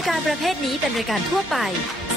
ายการประเภทนี้เป็นรายการทั่วไป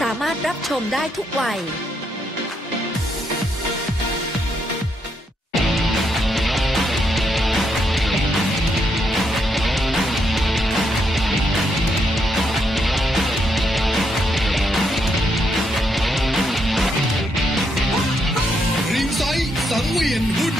สามารถรับชมได้ทุกวัย ริงไซด์สังเวียนหุ้น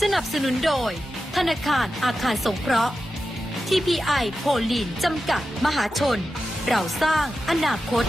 สนับสนุนโดยธ นาคารอาคารสงเคราะห์ TPI โพลีนจำกัด มหาชน เราสร้างอนาคต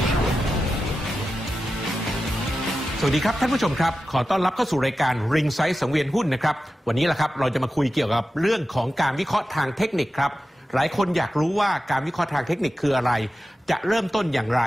สวัสดีครับท่านผู้ชมครับ ขอต้อนรับเข้าสู่รายการ Ring s i ซ e สังเวียนหุ้นนะครับ วันนี้แหละครับเราจะมาคุยเกี่ยวกับเรื่องของการวิเคราะห์ทางเทคนิคครับ หลายคนอยากรู้ว่าการวิเคราะห์ทางเทคนิคคืออะไร จะเริ่มต้นอย่างไร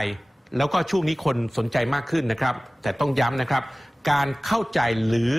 แล้วก็ช่วงนี้คนสนใจมากขึ้นนะครับ แต่ต้องย้ำนะครับ การเข้าใจหรือ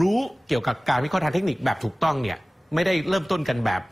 รู้เกี่ยวกับการวิเคราะห์ทางเทคนิคแบบถูกต้องเนี่ย ไม่ได้เริ่มต้นกันแบบ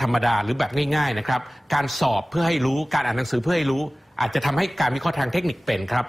ธรรมดาหรือแบบง่ายๆนะครับ การสอบเพื่อให้รู้การอ่านหนังสือเพื่อให้รู้ อาจจะทำให้การวิเคราะห์ทางเทคนิคเป็นครับ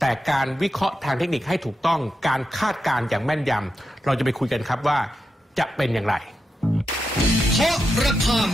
แต่การวิเคราะห์ทางเทคนิคให้ถูกต้อง การคาดการณ์อย่างแม่นยำเราจะไปคุยกันครับว่าจะเป็นอย่างไรเคาะระฆัง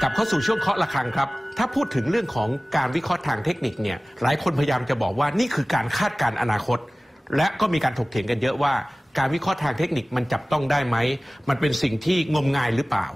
กลับเข้าสู่ช่วงเคาะระฆังครับ ถ้าพูดถึงเรื่องของการวิเคราะห์ทางเทคนิคเนี่ยหลายคนพยายามจะบอกว่านี่คือการคาดการณ์อนาคต และก็มีการถกเถียงกันเยอะว่า การวิเคราะห์ทางเทคนิคมันจับต้องได้ไหม มันเป็นสิ่งที่งมงายหรือเปล่า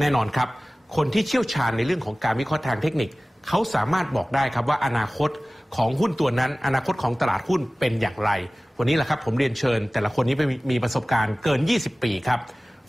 แน่นอนครับ คนที่เชี่ยวชาญในเรื่องของการวิเคราะห์ทางเทคนิค เขาสามารถบอกได้ครับว่าอนาคตของหุ้นตัวนั้น อนาคตของตลาดหุ้นเป็นอย่างไร วันนี้แหละครับผมเรียนเชิญ แต่ละคนนี้มีมีประสบการณ์เกิน 20 ปีครับ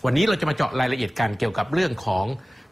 วันนี้เราจะมาเจาะรายละเอียดกันเกี่ยวกับเรื่องของ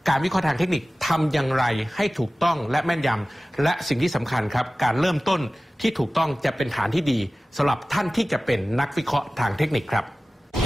การวิเคราะห์ทางเทคนิคทำอย่างไรให้ถูกต้องและแม่นยำและสิ่งที่สำคัญครับ การเริ่มต้น ที่ถูกต้องจะเป็นฐานที่ดีสำหรับท่านที่จะเป็นนักวิเคราะห์ทางเทคนิคครับ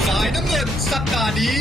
ฝ่ายน้ำเงินสัปดาห์นี้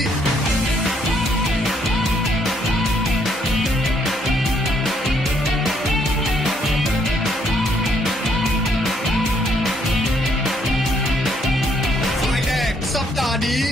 ฝ่ายแดงสัปดาห์นี้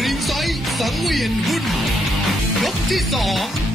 ริงไซสังเวียนหุ้นยกที่สอง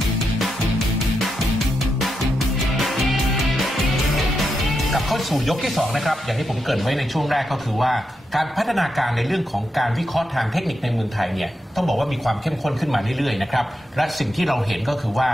เข้าสู่ยกที่ 2 นะครับ อย่างที่ผมเกริ่นไว้ในช่วงแรกก็คือว่า การพัฒนาการในเรื่องของการวิเคราะห์ทางเทคนิคในเมืองไทยเนี่ยต้องบอกว่ามีความเข้มข้นขึ้นมาเรื่อยๆนะครับและสิ่งที่เราเห็นก็คือว่า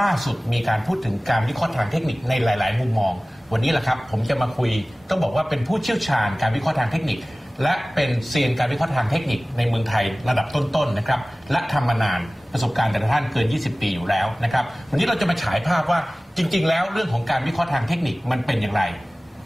ล่าสุดมีการพูดถึงการวิเคราะห์ทางเทคนิคในหลาย ๆ มุมมอง วันนี้แหละครับผมจะมาคุยต้องบอกว่าเป็นผู้เชี่ยวชาญการวิเคราะห์ทางเทคนิค และเป็นเซียนการวิเคราะห์ทางเทคนิคในเมืองไทยระดับต้นๆนะครับและทำมานานประสบการณ์แต่ละท่านเกิน 20 ปีอยู่แล้วนะครับวันนี้เราจะมาฉายภาพว่าจริง ๆ แล้วเรื่องของการวิเคราะห์ทางเทคนิคมันเป็นอย่างไร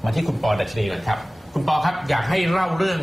มาที่คุณปอดัชนีก่อนครับคุณปอครับอยากให้เล่าเรื่อง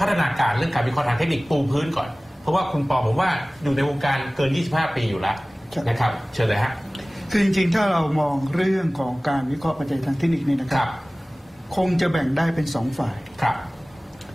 พัฒนาการเรื่องการวิเคราะห์ทางเทคนิคปูพื้นก่อน เพราะว่าคุณปอผมว่าอยู่ในวงการเกิน 25 ปีอยู่แล้วครับนะครับเชิญเลยฮะคือจริงๆ ถ้าเรามองเรื่องของการวิเคราะห์ปัจจัยทางเทคนิคนี่นะคครัรับบคงจะแบ่งได้เป็นสองฝ่ายครับ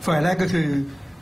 ฝ่ายแรกก็คือ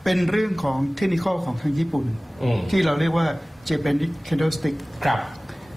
เป็นเรื่องของเทคนิคของทางญี่ปุ่นอืมที่เราเรียกว่า Japanese candlestick ครับ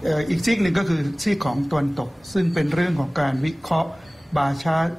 เอ่ออีกซีกหนึ่งก็คือซีกของตะวันตก ซึ่งเป็นเรื่องของการวิเคราะห์bar chart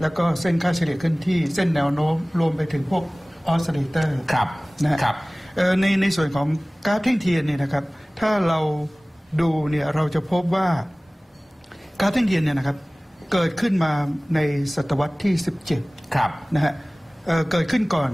แล้วก็เส้นค่าเฉลี่ยเคลื่อนที่เส้นแนวโน้มรวมไปถึงพวก oscillator ครับนะฮะครับเอ่อในในส่วนของกราฟแท่งเทียนเนี่ยนะครับ ถ้าเราดูเนี่ยเราจะพบว่ากราฟแท่งเทียนเนี่ยนะครับ เกิดขึ้นมาในศตวรรษที่ 17 ครับนะฮะ เอ่อเกิดขึ้นก่อน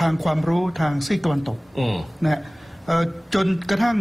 ทางความรู้ทางซีกตะวันตกอืมนะฮะเอ่อจนกระทั่ง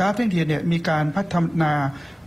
กราฟแท่งเทียนเนี่ยมีการพัฒนา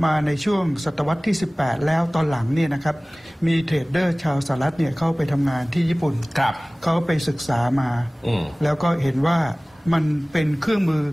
มาในช่วงศตวรรษที่ 18 แล้วตอนหลังเนี่ยนะครับมี trader ชาวสหรัฐเนี่ยเข้าไปทำงานที่ญี่ปุ่นครับเขาไปศึกษามาอืมแล้วก็เห็นว่ามันเป็นเครื่องมือ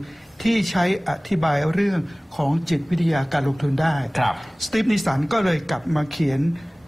ที่ใช้อธิบายเรื่องของจิตวิทยาการลงทุนได้ครับ Steve Nison ก็เลยกลับมาเขียน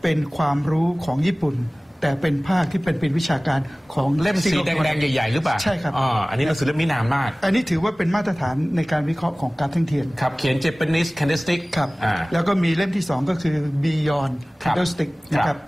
เป็นความรู้ของญี่ปุ่น แต่เป็นภาคที่เป็นเป็นวิชาการของเล่มสีซีโรแดงๆใหญ่ๆหรือเปล่าใช่ครับอ๋ออันนี้หนังสือเล่มนี้นานมาก อันนี้ถือว่าเป็นมาตรฐานในการวิเคราะห์ของการแท่งเทียนครับเขียน Japanese candlestick ครับอ่าแล้วก็มีเล่มที่สองก็คือ Beyond ครับ Candlestick ครับนะครับ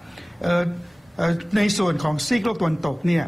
เอ่อเอ่อในส่วนของซีกโลกตะวันตกเนี่ย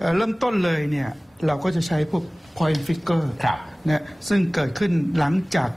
เอ่อเริ่มต้นเลยเนี่ยเราก็จะใช้พวก point figure ครับนะซึ่งเกิดขึ้นหลังจาก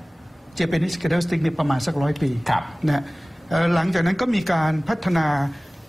Japanese Candlestick เนี่ยประมาณสักร้อยปีครับนะเอ่อหลังจากนั้นก็มีการพัฒนา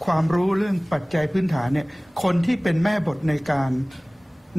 ความรู้เรื่องปัจจัยพื้นฐานเนี่ยคนที่เป็นแม่บทในการ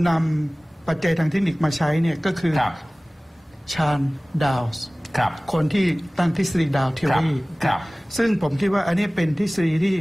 นำปัจจัยทางเทคนิคมาใช้เนี่ยก็คือครับ Charles Dow ครับคนที่ตั้งทฤษฎี Dow Theory ครับ ซึ่งผมคิดว่าอันนี้เป็นทฤษฎีที่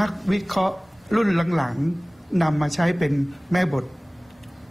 นักวิเคราะห์รุ่นหลังๆนำมาใช้เป็นแม่บท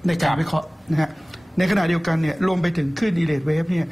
ในการครับวิเคราะห์นะฮะในขณะเดียวกันเนี่ยรวมไปถึงคลื่น Elliott Wave เนี่ย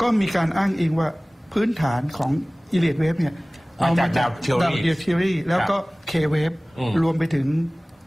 ก็มีการอ้างอิงว่าพื้นฐานของ Elliott Wave เนี่ย มาจาก Dow Theory Dow Theory แล้วก็ K-Wave อืมรวมไปถึง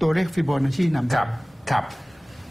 ตัวเลขฟิโบนัชชีนำครับครับ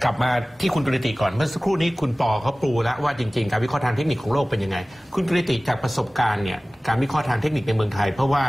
กลับมาที่คุณกฤติก่อนเมื่อสักครู่นี้คุณปอเขาปูแล้วว่าจริง ๆ การวิเคราะห์ทางเทคนิคของโลกเป็นยังไง คุณกฤติจากประสบการณ์เนี่ยการวิเคราะห์ทางเทคนิคในเมืองไทย เพราะว่า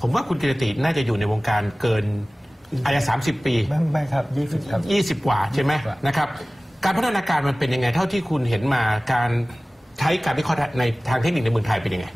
ผมว่าคุณกฤติน่าจะอยู่ในวงการเกินอายุสามสิบปีไม่ไม่ครับยี่สิบครับ20กว่าใช่ไหม20กว่านะครับ การพัฒนาการมันเป็นยังไง เท่าที่คุณเห็นมาการใช้การวิเคราะห์ในทางเทคนิคในเมืองไทยเป็นยังไง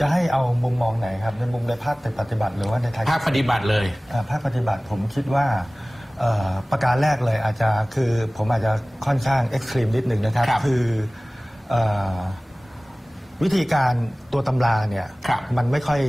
จะให้เอามุมมองไหนครับ ในมุมในภาคปฏิบัติหรือว่าในทางภาคปฏิบัติเลยอ่าภาคปฏิบัติผมคิดว่าเอ่อประการแรกเลยอาจจะคือผมอาจจะค่อนข้างเอ็กซ์ตรีมนิดหนึ่งนะครับครับคือเอ่อวิธีการตัวตำราเนี่ยครับมันไม่ค่อย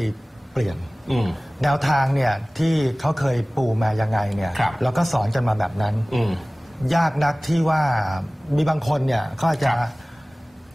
เปลี่ยนอืมแนวทางเนี่ยที่เขาเคยปูมายังไงเนี่ยครับเราก็สอนกันมาแบบนั้นอืมยากนักที่ว่ามีบางคนเนี่ยเขาอาจจะครับ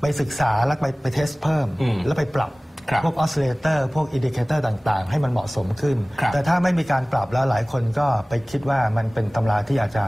ไปศึกษาแล้วไปไป test เพิ่มอืมแล้วไปปรับครับ พวก oscillator พวก indicator ต่างๆ ให้มันเหมาะสมขึ้นครับแต่ถ้าไม่มีการปรับแล้วหลายคนก็ไปคิดว่ามันเป็นตำราที่อาจจะ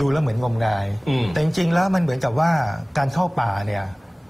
ดูแล้วเหมือนงมงายอืมแต่จริงๆ แล้วมันเหมือนกับว่าการเข้าป่าเนี่ย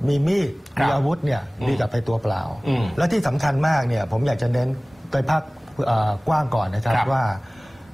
มีมีดครับมีอาวุธเนี่ยอืมดีกว่าไปตัวเปล่าอืมและที่สำคัญมากเนี่ยผมอยากจะเน้นโดยภาคเอ่อกว้างก่อนนะครับครับว่า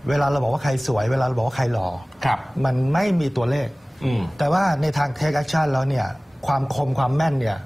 เวลาเราบอกว่าใครสวย เวลาเราบอกว่าใครหล่อครับมันไม่มีตัวเลขอืมแต่ว่าในทาง take action แล้วเนี่ยความคมความแม่นเนี่ย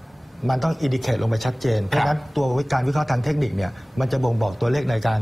มันต้อง indicate ลงไปชัดเจน เพราะฉะนั้นตัวการวิเคราะห์ทางเทคนิคเนี่ยมันจะบ่งบอกตัวเลขในการ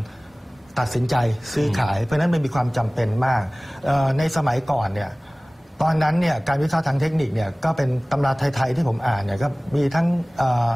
ตัดสินใจซื้อขาย เพราะฉะนั้นมันมีความจำเป็นมากเอ่อในสมัยก่อนเนี่ยตอนนั้นเนี่ยการวิเคราะห์ทางเทคนิคเนี่ยก็เป็นตำราไทยๆที่ผมอ่านเนี่ยก็มีทั้งเอ่อ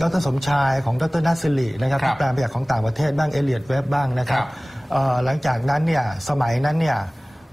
ดรสมชายของดรนัสสิรินะครับครับที่แปลมาจากของต่างประเทศบ้าง Elliott Wave บ้างนะครัครับบเอ่อหลังจากนั้นเนี่ยสมัยนั้นเนี่ย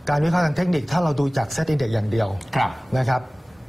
การวิเคราะห์ทางเทคนิคถ้าเราดูจากเซตอินเด็กอย่างเดียวครับนะครับ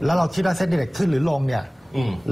แล้วเราคิดว่าเซ็นดีเด็กขึ้นหรือลงเนี่ยอืม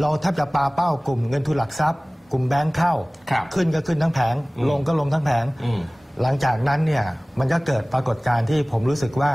เราแทบจะปาเป้ากลุ่มเงินทุนหลักทรัพย์ กลุ่มแบงค์เข้าครับขึ้นก็ขึ้นทั้งแผงอืมลงก็ลงทั้งแผงอืมหลังจากนั้นเนี่ยมันก็เกิดปรากฏการณ์ที่ผมรู้สึกว่า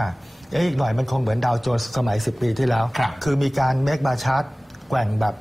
เอ๊ะอีกหน่อยมันคงเหมือนดาวโจนส์สมัย 10 ปีที่แล้วครับอมีการเม e บาชาร์ตแกว่งแบบ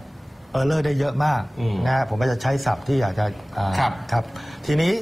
เออร์เลอร์ได้เยอะมากอืมนะฮะผมก็จะใช้ศัพท์ที่อยากจะอ่าครับครับ ทีนี้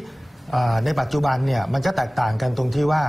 อ่าในปัจจุบันเนี่ยมันจะแตกต่างกันตรงที่ว่า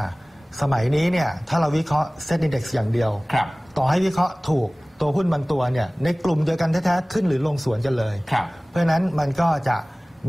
สมัยนี้เนี่ยถ้าเราวิเคราะห์ SET Index อย่างเดียวครับต่อให้วิเคราะห์ถูก ตัวหุ้นบางตัวเนี่ยในกลุ่มเดียวกันแท้ๆขึ้นหรือลงสวนกันเลย ครับ เพราะฉะนั้นมันก็จะ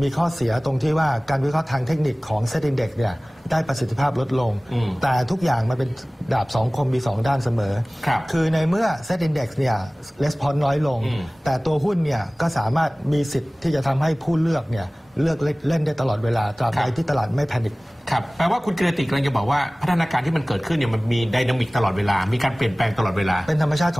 มีข้อเสียตรงที่ว่าการวิเคราะห์ทางเทคนิคของ SET Index เนี่ยได้ประสิทธิภาพลดลง อืมแต่ทุกอย่างมันเป็นดาบสองคมมีสองด้านเสมอครับคือในเมื่อ SET Index เนี่ยrespond น้อยลง อืมแต่ตัวหุ้นเนี่ยก็สามารถมีสิทธิ์ที่จะทำให้ผู้เลือกเนี่ย เลือกเล่นได้ตลอดเวลาตราบใดที่ตลาดไม่ panicครับแปลว่าคุณกฤติกำลังจะบอกว่าพัฒนาการที่มันเกิดขึ้นเนี่ยมันมี dynamic ตลอดเวลา มีการเปลี่ยนแปลงตลอดเวลา เป็นธรรมชาติข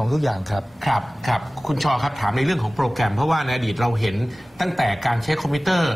องทุกอย่างครับ ครับครับคุณชอครับถามในเรื่องของโปรแกรม เพราะว่าในอดีตเราเห็นตั้งแต่การใช้คอมพิวเตอร์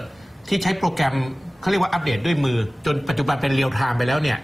ที่ใช้โปรแกรมเขาเรียกว่าอัปเดตด้วยมือ จนปัจจุบันเป็น real-time ไปแล้วเนี่ย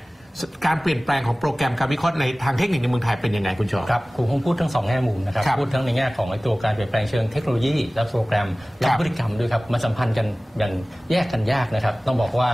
การเปลี่ยนแปลงของโปรแกรมการวิเคราะห์ในทางเทคนิคในเมืองไทยเป็นยังไงคุณชอครับผมคงพูดทั้งสองแง่มุมนะครับครับ พูดทั้งในแง่ของไอ้ตัวการเปลี่ยนแปลงเชิงเทคโนโลยีและโปรแกรมและครับพฤติกรรมด้วยครับมันสัมพันธ์กันอย่างแยกกันยากนะครับ ต้องบอกว่า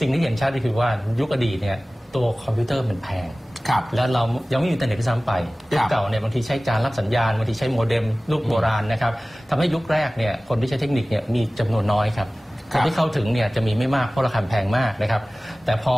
สิ่งที่เห็นชัดก็คือว่ายุคอดีตเนี่ยตัวคอมพิวเตอร์มันแพงครับแล้วเรายังไม่มีอินเทอร์เน็ตด้วยซ้ำไปยุคครับเก่าเนี่ยบางทีใช้จานรับสัญญาณบางทีใช้โมเด็มลูกโบราณนะครับทำให้ยุคแรกเนี่ยคนที่ใช้เทคนิคเนี่ยมีจำนวนน้อยครับครับคนที่เข้าถึงเนี่ยจะมีไม่มากเพราะราคาแพงมากนะครับ แต่พอ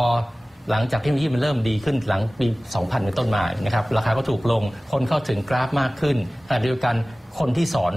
หลังจากเทคโนโลยีมันเริ่มดีขึ้นหลังปี 2000 เป็นต้นมานะครับราคาก็ถูกลงคนเข้าถึงกราฟมากขึ้นขณะเดียวกันคนที่สอน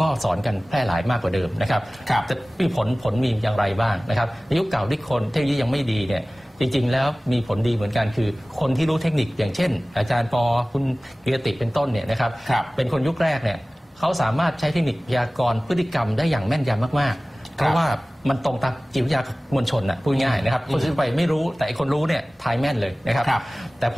ก็สอนกันแพร่หลายมากกว่าเดิมนะครับครับแต่มีผลผลมีอย่างไรบ้างนะครับในยุคเก่าที่คนเทคโนโลยียังไม่ดีเนี่ยจริงๆ แล้วมีผลดีเหมือนกันคือ คนที่รู้เทคนิคอย่างเช่น อาจารย์ปอคุณเกียรติเป็นต้นเนี่ยนะครับครับเป็นคนยุคแรกเนี่ยเขาสามารถใช้เทคนิคพยากรณ์พฤติกรรมได้อย่างแม่นยำมากๆ เพราะว่ามันตรงตามจิตวิทยามวลชนนะพูดง่ายๆนะครับคนทั่วไปไม่รู้แต่ไอ้คนรู้เนี่ยทายแม่นเลยนะครับครับ แต่พ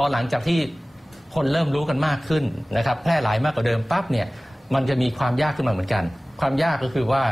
อหลังจากที่คนเริ่มรู้กันมากขึ้นนะครับแพร่หลายมากกว่าเดิมปั๊บเนี่ยมันจะมีความยากขึ้นมาเหมือนกัน ความยากก็คือว่า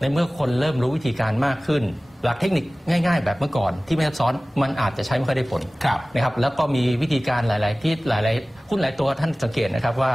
ในเมื่อคนเริ่มรู้วิธีการมากขึ้น หลักเทคนิคง่าย ๆ แบบเมื่อก่อน ที่ไม่ซับซ้อนมันอาจจะใช้ไม่ค่อยได้ผลครับนะครับ แล้วก็มีวิธีการหลาย ๆ ที่หลาย ๆ หุ้นหลายตัวท่านสังเกตนะครับว่า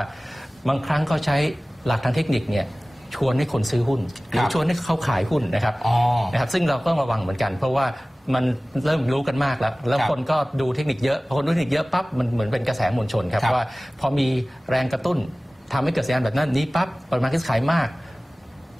บางครั้งเขาใช้หลักทางเทคนิคเนี่ย ชวนให้คนซื้อหุ้น หรือชวนให้เขาขายหุ้นนะครับอ๋อนะครับ ซึ่งเราก็ต้องระวังเหมือนกัน เพราะว่ามันเริ่มรู้กันมากแล้ว แล้วครับคนก็ดูเทคนิคเยอะพอคนดูเทคนิคเยอะปั๊บมันเหมือนเป็นกระแสมวลชนครับครับว่าพอมีแรงกระตุ้นทำให้เกิดสัญญาณแบบนั้นนี้ปั๊บปริมาณซื้อขายมาก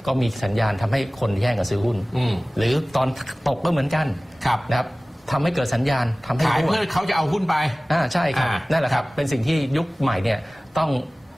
ก็มีสัญญาณทำให้คนแย่งกันซื้อหุ้นอืมหรือตอนตกก็เหมือนกันครับนะครับทำให้เกิดสัญญาณทำให้ขายรั่วเพื่อเขาจะเอาหุ้นไปอ่าใช่ครับอ่านั่นแหละครับ เป็นสิ่งที่ยุคใหม่เนี่ยต้อง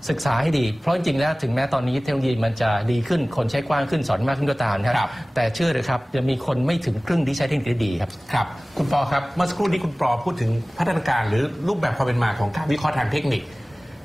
ศึกษาให้ดี เพราะจริงๆแล้วถึงแม้ตอนนี้เทคโนโลยีมันจะดีขึ้นคนใช้กว้างขึ้นสอนมากขึ้นก็ตามนะครับ แต่เชื่อเลยครับจะมีคนไม่ถึงครึ่งที่ใช้เทคนิคได้ดีครับครับคุณปอครับเมื่อสักครู่นี้คุณปอพูดถึงพัฒนาการหรือรูปแบบความเป็นมาของการวิเคราะห์ทางเทคนิค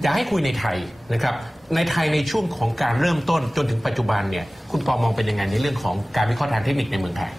อยากให้คุยในไทยนะครับในไทยในช่วงของการเริ่มต้นจนถึงปัจจุบันเนี่ยคุณปอมองเป็นยังไงในเรื่องของการวิเคราะห์ทางเทคนิคในเมืองไทย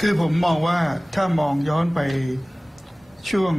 คือผมมองว่าถ้ามองย้อนไปช่วง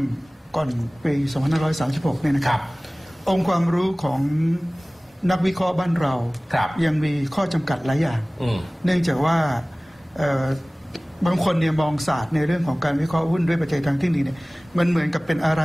ก่อนปี 2536 เนี่ยนะคครัรับบ องค์ความรู้ของนักวิเคราะห์บ้านเรา ครับยังมีข้อจำกัดหลายอย่าง อืม เนื่องจากว่าเอ่อบางคนเนี่ยมองศาสตร์ในเรื่องของการวิเคราะห์หุ้นด้วยปัจจัยทางเทคนิคเนี่ยมันเหมือนกับเป็นอะไร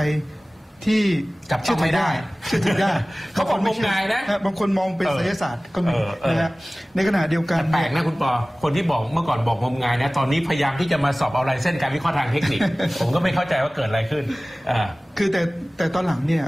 ที่จับต้องไม่ได้เชื่อถือได้เขาบอกงมงายนะบางคนมองเป็นเออไสยศาสตร์ก็มีเออเออ นะฮะในขณะเดียวกันแต่แปลกนะคุณปอ คนที่บอกเมื่อก่อนบอกงมงายนะ ตอนนี้พยายามที่จะมาสอบเอาลายเส้นการวิเคราะห์ทางเทคนิค ผมก็ไม่เข้าใจว่าเกิดอะไรขึ้น อ่า คือแต่แต่ตอนหลังเนี่ย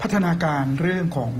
พัฒนาการเรื่องของ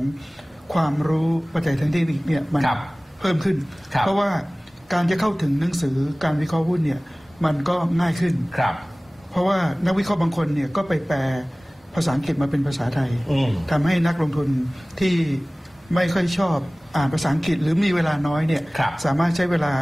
ความรู้ปัจจัยทางเทคนิคเนี่ยมันครับเพิ่มขึ้น ครับ เพราะว่าการจะเข้าถึงหนังสือการวิเคราะห์หุ้นเนี่ยมันก็ง่ายขึ้น ครับ เพราะว่านักวิเคราะห์บางคนเนี่ยก็ไปแปลภาษาอังกฤษมาเป็นภาษาไทยอืม ทำให้นักลงทุนที่ไม่ค่อยชอบอ่านภาษาอังกฤษ หรือมีเวลาน้อยเนี่ยครับสามารถใช้เวลา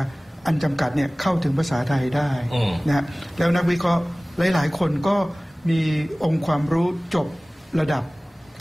อันจำกัดเนี่ยเข้าถึงภาษาไทยได้อืม นะฮะแล้วนักวิเคราะห์หลาย ๆ คนก็มีองค์ความรู้จบระดับ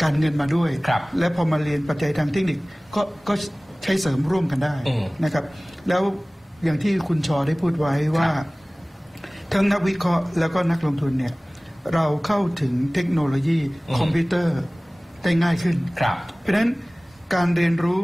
การเงินมาด้วย ครับและพอมาเรียนปัจจัยทางเทคนิคก็ก็ใช้เสริมร่วมกันได้อืมนะครับ แล้วอย่างที่คุณชอได้พูดไว้ว่า ครับ ทั้งนักวิเคราะห์แล้วก็นักลงทุนเนี่ยเราเข้าถึงเทคโนโลยีอืม คอมพิวเตอร์ได้ง่ายขึ้น ครับ เพราะฉะนั้นการเรียนรู้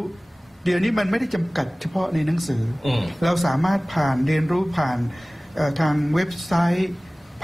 เดี๋ยวนี้มันไม่ได้จำกัดเฉพาะในหนังสืออมเราสามารถผ่านเรียนรู้ผ่านเอ่อทางเว็บไซต์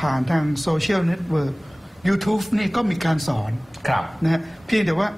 ผ่านทาง social network YouTube นี่ก็มีการสอนครับนะฮะเพียงแต่ว่า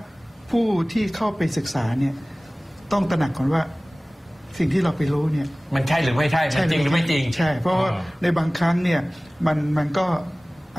ผู้ที่เข้าไปศึกษาเนี่ยต้องตระหนักก่อนว่าสิ่งที่เราไปรู้เนี่ย มันใช่หรือไม่ใช่มันจริงหรือไม่จริงใช่ เพราะว่าอ่าในบางครั้งเนี่ยมันมันก็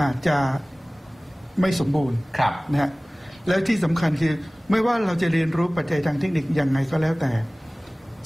อาจจะไม่สมบูรณ์ครับนะฮะแล้วที่สำคัญคือไม่ว่าเราจะเรียนรู้ปัจจัยทางเทคนิคยังไงก็แล้วแต่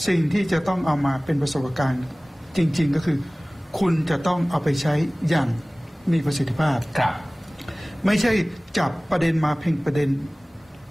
สิ่งที่จะต้องเอามาเป็นประสบการณ์จริง ๆ ก็คือ คุณจะต้องเอาไปใช้อย่างมีประสิทธิภาพครับ ไม่ใช่จับประเด็นมาเพ่งประเด็น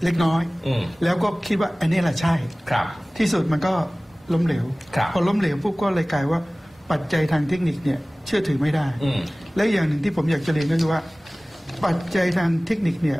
เล็กน้อย อืม แล้วก็คิดว่าอันนี้แหละใช่ ครับ ที่สุดมันก็ล้มเหลว ครับพอล้มเหลวปุ๊บก็เลยกลายว่าปัจจัยทางเทคนิคเนี่ยเชื่อถือไม่ได้ อืม และอย่างหนึ่งที่ผมอยากจะเรียนก็คือว่า ปัจจัยทางเทคนิคเนี่ย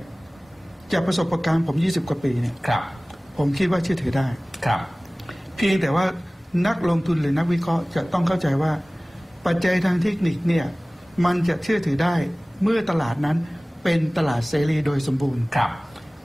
จากประสบการณ์ผม 20 กว่าปีเนี่ยครับ ผมคิดว่าเชื่อถือได้ ครับ เพียงแต่ว่านักลงทุนหรือนักวิเคราะห์จะต้องเข้าใจว่า ปัจจัยทางเทคนิคเนี่ยมันจะเชื่อถือได้เมื่อตลาดนั้น เป็นตลาดเสรีโดยสมบูรณ์ครับ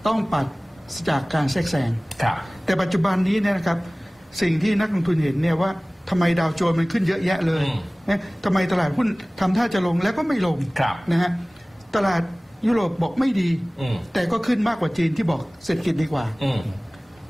ต้องปัดจากการแทรกแซงครับ แต่ปัจจุบันนี้เนี่ยนะครับสิ่งที่นักลงทุนเห็นเนี่ยว่าทำไมดาวโจนส์มันขึ้นเยอะแยะเลยอืมนะทำไมตลาดหุ้นทำท่าจะลงแล้วก็ไม่ลงครับนะฮะตลาดยุโรปบอกไม่ดีอืมแต่ก็ขึ้นมากกว่าจีนที่บอกเศรษฐกิจดีกว่าอืม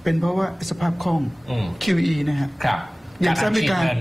เป็นเพราะว่าสภาพคล่องอืม QE นะฮะครับอย่างสหรัฐอเมริกาฉีดเงิน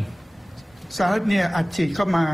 สหรัฐเนี่ยอัดฉีดเข้ามา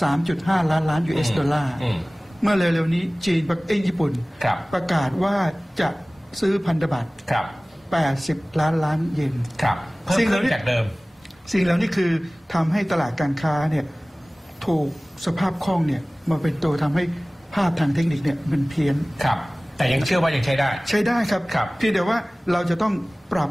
3.5 ล้านล้าน US ดอลลาร์อืม เมื่อเร็วๆนี้จีนประเอ้ยญี่ปุ่น ครับ ประกาศว่าจะซื้อพันธบัตร ครับ 80 ล้านล้านเยน ครับเพิ่มสิ่งเหขึ้ล่านนี้ จากเดิม สิ่งเหล่านี้คือทำให้ตลาดการค้าเนี่ยถูกสภาพคล่องเนี่ยมาเป็นตัวทำให้ภาพทางเทคนิคเนี่ยมันเพี้ยน ครับ แต่ยังเชื่อว่ายังใช้ได้ ใช้ได้ครับครับ เพียงแต่ว่าเราจะต้องปรับ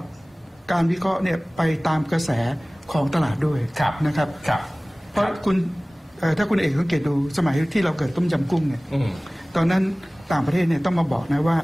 การวิเคราะห์เนี่ยไปตามกระแสของตลาดด้วยครับนะครับ ครับ เพราะคุณเอ่อ ถ้าคุณเอกสังเกตดูสมัยที่เราเกิดต้มยำกุ้งเนี่ยอืมตอนนั้นต่างประเทศเนี่ยต้องมาบอกนะว่า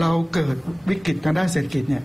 เราเกิดวิกฤตทางด้านเศรษฐกิจเนี่ย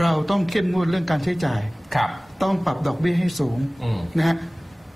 เราต้องเข้มงวดเรื่องการใช้จ่ายครับ ต้องปรับดอกเบี้ยให้สูงอืมนะฮะ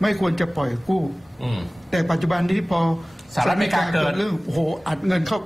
ไม่ควรจะปล่อยกู้อืมแต่ปัจจุบันนี้พอสหรัฐอเมริกาเกิดเรื่องโอ้โหอัดเงินเข้า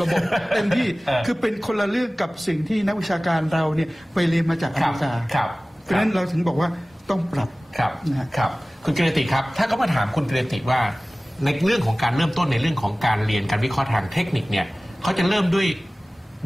ระบบเต็มที่เออคือเป็นคนละเรื่องกับสิ่งที่นักวิชาการเราเนี่ยไปเรียนมาจากอคเมรับริกาครับเพราะฉะนั้นเราถึงบอกว่าต้องปรับครับนะฮะครับ คุณกิรติครับ ถ้าเขามาถามคุณกิรติว่าในเรื่องของการเริ่มต้นในเรื่องของการเรียนการวิเคราะห์ทางเทคนิคเนี่ยเขาจะเริ่มด้วย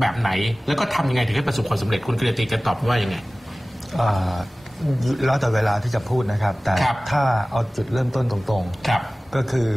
แบบไหน แล้วก็ทำยังไงถึงให้ประสบความสำเร็จคุณกิรติจะตอบว่ายังไง อ่าแล้วแต่เวลาที่จะพูดนะครับ แต่ครับ ถ้าเอาจุดเริ่มต้นตรงครับ ๆ ก็คือ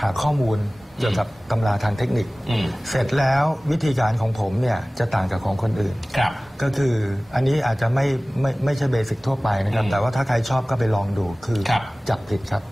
หาข้อมูล เกี่ยวกับตำราทางเทคนิคอืมเสร็จแล้ววิธีการของผมเนี่ยจะต่างกับของคนอื่นครับก็คืออันนี้อาจจะไม่ไม่ไม่ใช่ basic ทั่วไปนะครับอืมแต่ว่าถ้าใครชอบก็ไปลองดูคือครับจับผิดครับ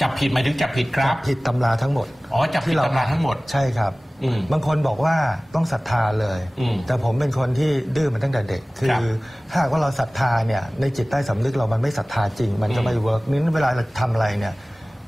จับผิดหมายถึงจับผิดครับจับ ผิดตำราทั้งหมด อ๋อ จับผิดตำราทั้งหมด ใช่ครับอืมบางคนบอกว่าต้องศรัทธาเลยอืมแต่ผมเป็นคนที่ดื้อมาตั้งแต่เด็ก คือครับถ้าหากว่าเราศรัทธาเนี่ยในจิตใต้สำนึกเรามันไม่ศรัทธาจริง มันจะไม่ work นี่เวลาเราทำอะไรเนี่ย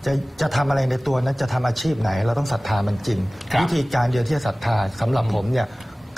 จะจะทำอะไรในตัวนั้นจะทำอาชีพไหน เราต้องศรัทธามันจริง ครับวิธีการเดียวที่จะศรัทธาสำหรับผมเนี่ย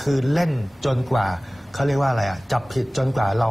คือเล่นจนกว่าเขาเรียกว่าอะไรอะจับผิดจนกว่าเรา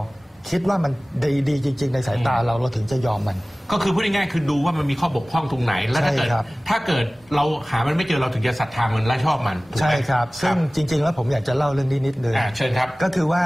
คิดว่ามันดีดีจริง ๆ ในสายตาเราเราถึงจะยอมมัน ก็คือพูดง่ายๆคือดูว่ามันมีข้อบกพร่องตรงไหน แล้วถ้าเกิด ใช่ครับ ถ้าเกิดเราหามันไม่เจอเราถึงจะศรัทธามันและชอบมันถูกไหมใช่ครับ ซึ่งจริง ๆ แล้วผมอยากจะเล่าเรื่องนี้นิดนึง อ่าเชิญครับ ก็คือว่า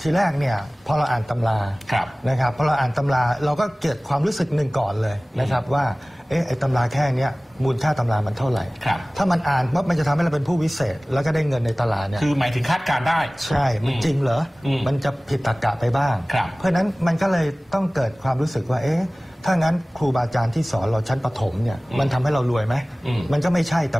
ทีแรกเนี่ยพอเราอ่านตำราครับนะครับพอเราอ่านตำราเราก็เกิดความรู้สึกหนึ่งก่อนเลยนะครับว่า เอ๊ะไอ้ตำราแค่เนี้ยมูลค่าตำรามันเท่าไหร่ ครับ ถ้ามันอ่านปั๊บมันจะทำให้เราเป็นผู้วิเศษ แล้วก็ได้เงินในตลาดเนี่ย คือหมายถึงคาดการณ์ได้ ใช่ มันจริงเหรออมมันจะผิดตรรกะไปบ้าง ครับเพราะฉะนั้นมันก็เลยต้องเกิดความรู้สึกว่า เอ๊ะ ถ้างั้นครูบาอาจารย์ที่สอนเราชั้นประถมเนี่ย มันทำให้เรารวยไหม อืมมันก็ไม่ใช่แต่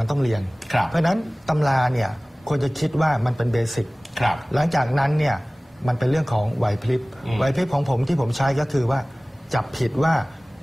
มันต้องเรียน ครับ เพราะฉะนั้นตำราเนี่ยควรจะคิดว่ามันเป็นเบสิก ครับ หลังจากนั้นเนี่ยมันเป็นเรื่องของไหวพริบอืมไหวพริบของผมที่ผมใช้ก็คือว่าจับผิดว่า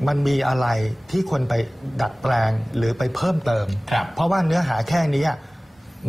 มันมีอะไรที่ควรไปดัดแปลงหรือไปเพิ่มเติม ครับเพราะว่าเนื้อหาแค่นี้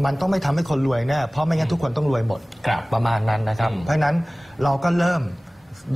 มันต้องไม่ทำให้คนรวยแน่เพราะไม่งั้นทุกคนต้องรวยหมดครับประมาณนั้นนะครับ อืม เพราะฉะนั้นเราก็เริ่ม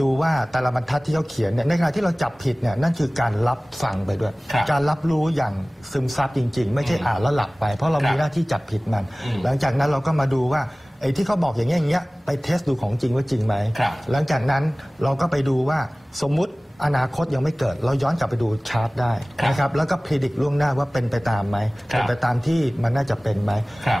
ดูว่าแต่ละบรรทัดที่เขาเขียนเนี่ยในขณะที่เราจับผิดเนี่ยนั่นคือการรับฟังไปด้วย ครับการรับรู้อย่างซึมซับจริง ๆ ไม่ใช่อ่านแล้วหลับไป เพราะเราครับมีหน้าที่จับผิดมัน อืมหลังจากนั้นเราก็มาดูว่าไอ้ที่เขาบอกอย่างเงี้ยอย่างเงี้ยไปเทสดูของจริงว่าจริงไหมครับ หลังจากนั้นเราก็ไปดูว่าสมมุติ อนาคตยังไม่เกิด เราย้อนกลับไปดูชาร์ตได้ครับนะครับแล้วก็พิจิตล่วงหน้าว่าเป็นไปตามไหมครับเป็นไปตามที่มันน่าจะเป็นไหมครับ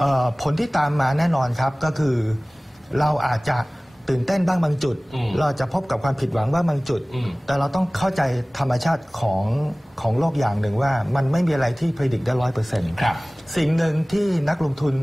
เอ่อผลที่ตามมาแน่นอนครับก็คือเราอาจจะตื่นเต้นบ้างบางจุดอืมเราจะพบกับความผิดหวังบ้างบางจุดอืมแต่เราต้องเข้าใจธรรมชาติของของโลกอย่างหนึ่งว่า มันไม่มีอะไรที่พิจิตได้ร้อยเปอร์เซ็นต์ครับสิ่งหนึ่งที่นักลงทุน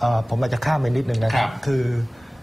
เอ่อผมอาจจะข้ามไปนิดนึงนะครัครับบคือ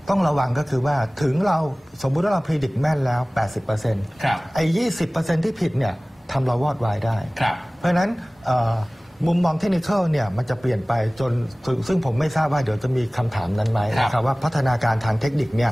ต้องระวังก็คือว่าถึงเราสมมุติว่าเราพิจิตแม่นแล้ว 80%ครับไอ้ยี่สิที่ผิดเนี่ยทำเราวอดวายได้ ครับ เพราะฉะนั้นเอ่อมุมมองเทคนิคเนี่ยมันจะเปลี่ยนไปจนซึ่งซึ่งผมไม่ทราบว่าเดี๋ยวจะมีคำถามนั้นไหมครับนะครับว่าพัฒนาการทางเทคนิคเนี่ย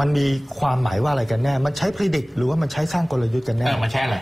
มันมีความหมายว่าอะไรกันแน่ มันใช้พิจิตหรือว่ามันใช้สร้างกลยุทธ์กันเอแน่อมาแช่อะไร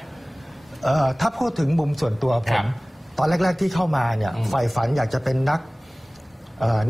เอ่อถ้าพูดถึงมุมส่วนตัวผครัม บตอนแรก ๆที่เข้ามาเนี่ยอืมใฝ่ฝันอยากจะเป็นนักเอ่อ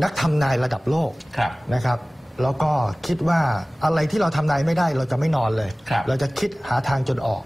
นักทำนายระดับโลกครับนะครับแล้วก็คิดว่าอะไรที่เราทำนายไม่ได้เราจะไม่นอนเลยครับเราจะคิดหาทางจนออก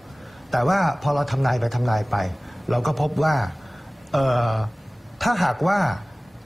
แต่ว่าพอเราทำนายไปทำนายไป เราก็พบว่าเอ่อถ้าหากว่า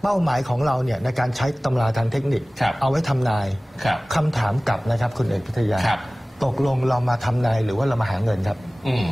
เป้าหมายของเราเนี่ยในการใช้ตำราทางเทคนิคครับเอาไว้ทำนายครับคำถามกลับนะครับคุณเอกพิทยาครับตกลงเรามาทำนายหรือว่าเรามาหาเงินครับอืม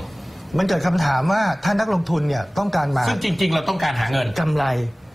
มันเกิดคำถามว่าถ้านักลงทุนเนี่ยต้องการมาซึ่งจริง ๆ เราต้องการหาเงินกำไร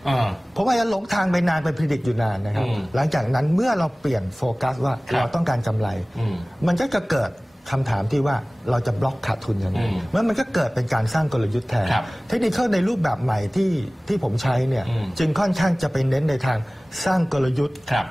อ่าเพราะว่าจะหลงทางไปนานไปพิจิตอยู่นานนะครับอืมหลังจากนั้นเมื่อเราเปลี่ยนโฟกัสว่าครับเราต้องการกำไรอืมมันก็จะเกิดคำถามที่ว่าเราจะบล็อกขาดทุนยังไงอืมเมื่อมันก็เกิดเป็นการสร้างกลยุทธ์แทนครับเทคนิคในรูปแบบใหม่ที่ที่ผมใช้เนี่ยอืมจึงค่อนข้างจะไปเน้นในทางสร้างกลยุทธ์ครับ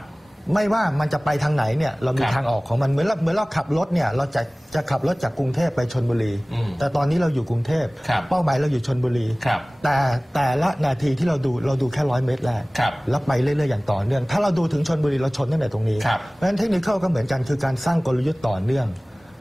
ไม่ว่ามันจะไปทางไหนเนี่ยเรามีครับทางออกของมันเหมือนเราเหมือนเราขับรถเนี่ยเราจะจะขับรถจากกรุงเทพไปชนบุรี อืมแต่ตอนนี้เราอยู่กรุงเทพครับเป้าหมายเราอยู่ชนบุรี ครับแต่แต่ละนาทีที่เราดูเราดูแค่ร้อยเมตรแรกครับแล้วไปเรื่อยๆอย่างต่อเนื่อง ถ้าเราดูถึงชนบุรีเราชนตั้งแต่ตรงนี้ครับ เพราะฉะนั้นเทคนิคก็เหมือนกันคือการสร้างกลยุทธ์ต่อเนื่อง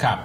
ครับ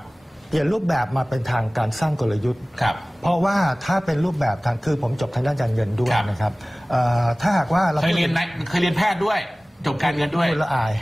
เปลี่ยนรูปแบบมาเป็นทางการสร้างกลยุทธ์ ครับ เพราะว่าถ้าเป็นรูปแบบทางคือผมจบทางด้านการเงินด้วยครับ นะครับเอ่อถ้าหากว่าเราเคยเรียนพูดไหนเคยเรียนแพทย์ด้วย จบการเงินด้วยพูดละอาย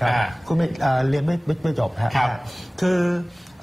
ครับอ่าคุณไม่เอ่อเรียนไม่ไม่ไม่จบฮะครับคือ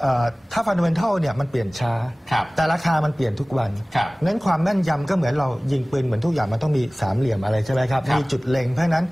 เอ่อถ้าฟันเดเมนทัลเนี่ยมันเปลี่ยนช้าครับแต่ราคามันเปลี่ยนทุกวันครับนั้นความแม่นยำก็เหมือนเรายิงปืนเหมือนทุกอย่างมันต้องมีสามเหลี่ยมอะไรใช่ไหมครับครับมีจุดเล็งเพราะฉะนั้น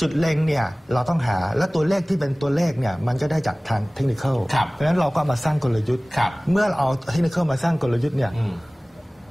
จุดเล็งเนี่ยเราต้องหาและตัวเลขที่เป็นตัวเลขเนี่ยมันก็ได้จากทางเทคนิคครับเพราะฉะนั้นเราก็มาสร้างกลยุทธ์ครับเมื่อเราเอาเทคนิคมาสร้างกลยุทธ์เนี่ยอืม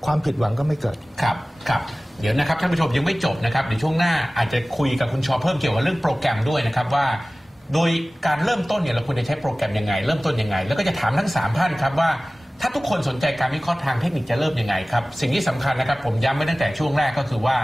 ความผิดหวังก็ไม่เกิดครับครับ เดี๋ยวนะครับท่านผู้ชมยังไม่จบนะครับเดี๋ยวช่วงหน้าอาจจะคุยกับคุณชอเพิ่มเกี่ยวกับเรื่องโปรแกรมด้วยนะครับว่า โดยการเริ่มต้นเนี่ยเราควรจะใช้โปรแกรมยังไง เริ่มต้นยังไง แล้วก็จะถามทั้งสามท่านครับว่าถ้าทุกคนสนใจการวิเคราะห์ทางเทคนิคจะเริ่มยังไงครับสิ่งที่สำคัญนะครับผมย้ำไว้ตั้งแต่ช่วงแรกก็คือว่า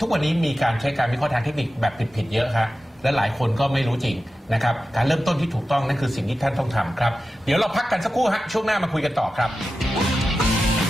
ทุกวันนี้มีการใช้การวิเคราะห์ทางเทคนิคแบบผิดๆเยอะครับและหลายคนก็ไม่รู้จริงนะครับการเริ่มต้นที่ถูกต้องนั่นคือสิ่งที่ท่านต้องทำครับ เดี๋ยวเราพักกันสักครู่ฮะช่วงหน้ามาคุยกันต่อครับ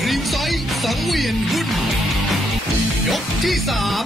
ริงไซสังเวียนหุ้น ยกที่สาม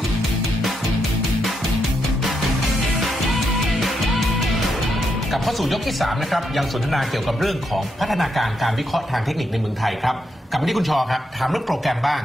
กลับเข้าสู่ยกที่3นะครับยังสนทนาเกี่ยวกับเรื่องของพัฒนาการการวิเคราะห์ทางเทคนิคในเมืองไทยครับกลับมาที่คุณชอครับถามเรื่องโปรแกรมบ้าง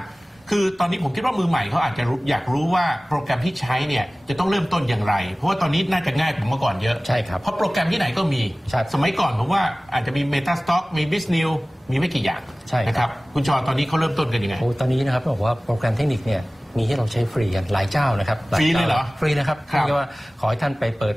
คือตอนนี้ผมคิดว่ามือใหม่เขาอาจจะรู้อยากรู้ว่าโปรแกรมที่ใช้เนี่ยจะต้องเริ่มต้นอย่างไร เพราะว่าตอนนี้น่าจะง่ายกว่าเมื่อก่อนเยอะใช่ครับเพราะโปรแกรมที่ไหนก็มีใช่สมัยก่อนผมว่าอาจจะมี Metastock มี b i z n e w มีไม่กี่อย่างใช่ครับนะครับคุณชอตอนนี้เขาเริ่มต้นกันยังไงโอ้ตอนนี้นะครับต้องบอกว่าโปรแกรมเทคนิคเนี่ย มีให้เราใช้ฟรีกันหลายเจ้านะครับฟรีเลยเหรอฟรีนะครับครับเรียกว่าขอให้ท่านไปเปิด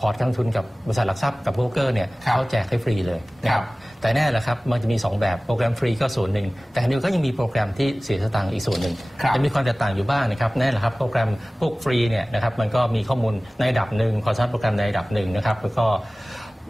พอร์ตการลงทุนกับบริษัทหลักทรัพย์กับโบรกเกอร์เนี่ยครับเขาแจกให้ฟรีเลยนะครับครับแต่แน่แหละครับมันจะมี 2 แบบโปรแกรมฟรีก็ส่วนหนึ่ง แต่อันนี้ก็ยังมีโปรแกรมที่เสียสตางค์อีกส่วนหนึ่งครับจะมีความแตกต่างอยู่บ้างนะครับแน่แหละครับโปรแกรมพวกฟรีเนี่ยนะครับมันก็มีข้อมูลในระดับหนึ่งความสามารถโปรแกรมในระดับหนึ่งนะครับแล้วก็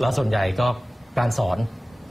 แล้วส่วนใหญ่ก็การสอน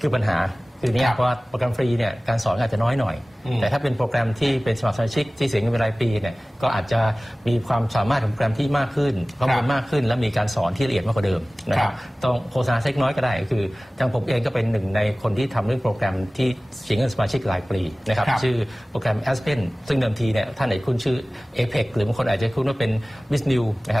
คือปัญหา คือเนี่ยครับเพราะว่าโปรแกรมฟรีเนี่ยการสอนอาจจะน้อยหน่อยอืมแต่ถ้าเป็นโปรแกรมที่เป็นสมัครสมาชิกที่เสียเงินเป็นรายปีเนี่ยก็อาจจะมีความสามารถของโปรแกรมที่มากขึ้นข้อมูลมากขึ้น และมีการสอนที่ละเอียดมากกว่าเดิมนะคครัรับบต้องโฆษณาเล็กน้อยก็ได้ก็คือทางผมเองก็เป็นหนึ่งในคนที่ทำเรื่องโปรแกรมที่เสียเงินสมาชิกรายปีนะครับครับชื่อโปรแกรม Aspen ซึ่งเดิมทีเนี่ยท่านอาจจะคุ้นชื่อ Apex หรือบางคนอาจจะคุ้นว่าเป็น b i z n e w นะครั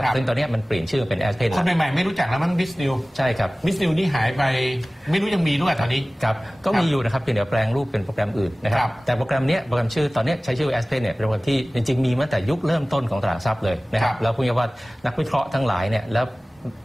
บครับซึ่งตอนเนี้ยมันเปลี่ยนชื่อเป็น Aspen คนใหม่ๆไม่รู้จักแล้วมั้ง b i z n e w ใช่ครับ b i z n e w นี่หายไปไม่รู้ยังมีด้วยตอนนี้ครับก็ครับมีอยู่นะครับเพียงแต่แปลงรูปเป็นโปรแกรมอื่นนะคครัรับบแต่โปรแกรมเนี้ยโปรแกรมชื่อตอนเนี้ยใช้ชื่อ Aspen เนี่ยเป็นโปรแกรมที่จริงๆมีมาตั้งแต่ยุคเริ่มต้นของตลาดทรัพย์เลยนะครัครับบแล้วพูดง่ายๆว่านักวิเคราะห์ทั้งหลายเนี่ยแล้ว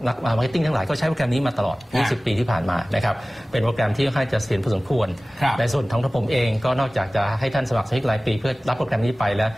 นัก marketing ทั้งหลายก็ใช้โปรแกรมนี้มาตลอดครับ20 ปีที่ผ่านมานะครับ เป็นโปรแกรมที่ค่อนข้างจะเสถียรพอสมควรครับในส่วนของทางผมเองก็นอกจากจะให้ท่านสมัครสมาชิกรายปี เพื่อรับโปรแกรมนี้ไปแล้ว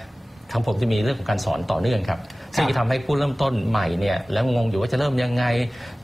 ทางผมจะมีเรื่องของการสอนต่อเนื่องครับ ซึ่งจะทำให้ผู้เริ่มต้นใหม่เนี่ยแล้วงงอยู่ว่าจะเริ่มยังไง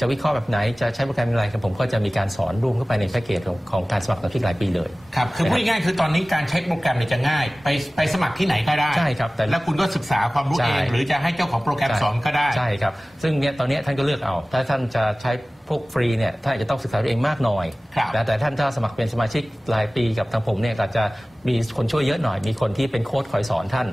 จะวิเคราะห์แบบไหนจะใช้โปรแกรมอะไรครับผมก็จะมีการสอนรวมเข้าไปในแพ็กเกจของของการสมัครสมาชิกรายปีเลยครับคือพูดง่ายๆคือตอนนี้การใช้โปรแกรมเนี่ยจะง่าย ไปไปสมัครที่ไหนก็ได้ใช่ครับแต่แล้วคุณก็ศึกษาความรู้ใช้เอง หรือจะให้เจ้าของโปรแกรมสอนก็ได้ใช่ครับซึ่งเนี่ยตอนเนี้ยท่านก็เลือกเอา ถ้าท่านจะใช้พ วกฟรีเนี่ยท่านอาจจะต้องศึกษาตัวเองมากหน่อยครับนะแต่ท่านถ้าสมัครเป็นสมาชิกรายปีกับทางผมเนี่ยก็จะมีคนช่วยเยอะหน่อย มีคนที่เป็นโค้ชคอยสอนท่าน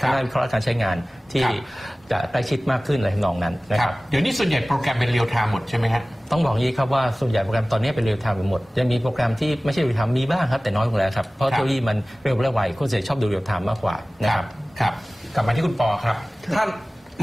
ครัท่านได้วิเคราะห์การใช้งานที่ครับจะใกล้ชิดมากขึ้นอะไรทำนองนั้นนะครับครับเดี๋ยวนี้ส่วนใหญ่โปรแกรมเป็น real-time หมดใช่ไหมฮะต้องบอกอย่างนี้ครับว่าส่วนใหญ่โปรแกรมตอนนี้เป็น real-time ไปหมดยังมีโปรแกรมที่ไม่ใช่ real-time มีบ้างครับแต่น้อยลงแล้วครับเพราะครับเทคโนโลยีมันเร็วและไวคนเสียชอบดูเรียลไทม์มากกว่านะครับครับกลับมาที่คุณปอครับถ้า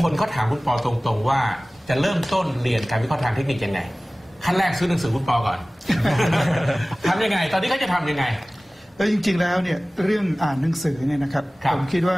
คนเขาถามคุณปอตรงๆว่าจะเริ่มต้นเรียนการวิเคราะห์ทางเทคนิคยังไง ขั้นแรกซื้อหนังสือคุณปอก่อน ทำยังไง ตอนนี้เขาจะทำยังไง แล้วจริงๆแล้วเนี่ยเรื่องอ่านหนังสือเนี่ยนะครับครับ ผมคิดว่า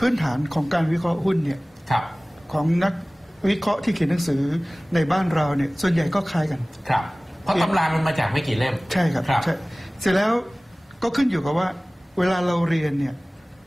พื้นฐานของการวิเคราะห์หุ้นเนี่ยครับ ของนักวิเคราะห์ที่เขียนหนังสือในบ้านเราเนี่ยส่วนใหญ่ก็คล้ายกัน ครับ เพราะตำรามันมาจากไม่กี่เล่ม ใช่ครับครับ ใช่เสร็จแล้วก็ขึ้นอยู่กับว่า เวลาเราเรียนเนี่ย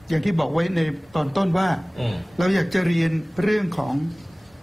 อย่างที่บอกไว้ในตอนต้นว่า อืมเราอยากจะเรียนเรื่องของ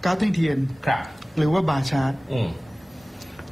กราฟแท่งเทียน ครับ หรือว่า bar chart อืม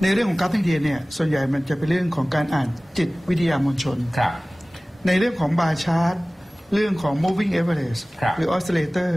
ในเรื่องของกราฟแท่งเทียนเนี่ยส่วนใหญ่มันจะเป็นเรื่องของการอ่านจิตวิทยามวลชน ครับ ในเรื่องของ bar chart เรื่องของ moving average ครับ หรือ oscillator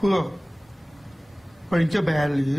พวก Bollinger Band หรือ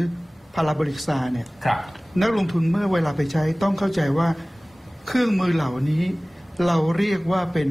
parabolic star เนี่ยครับ นักลงทุนเมื่อเวลาไปใช้ต้องเข้าใจว่าเครื่องมือเหล่านี้เราเรียกว่าเป็น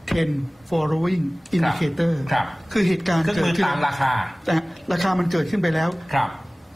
10 following indicator ครับคือเหตุการณ์เครื่องเกิมืดอขึ้นตามราคา แต่ราคามันเกิดขึ้นไปแล้ว ครับ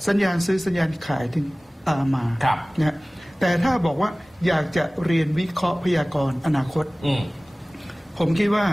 สัญญาณซื้อสัญญาณขายถึง ตามมาครับนะฮะแต่ถ้าบอกว่าอยากจะเรียนวิเคราะห์พยากรณ์อนาคต อืมผมคิดว่า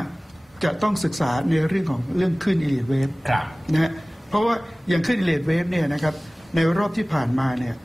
จะต้องศึกษาในเรื่องของเรื่องขึ้นอิเลียดเวฟครับนะฮะเพราะว่าอย่างขึ้นอิเลียดเวฟเนี่ยนะครับในรอบที่ผ่านมาเนี่ย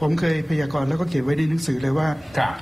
ผมเคยพยากรณ์แล้วก็เขียนไว้ในหนังสือเลยว่าครับ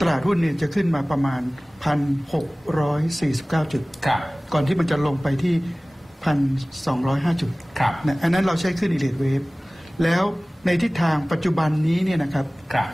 ตลาดหุ้นเนี่ยจะขึ้นมาประมาณ 1,649 จุดครับก่อนที่มันจะลงไปที่ 1,205 จุดครับนะอันนั้นเราใช้ขึ้นอิเลียดเวฟแล้ว ในทิศทางปัจจุบันนี้เนี่ยนะครับครับ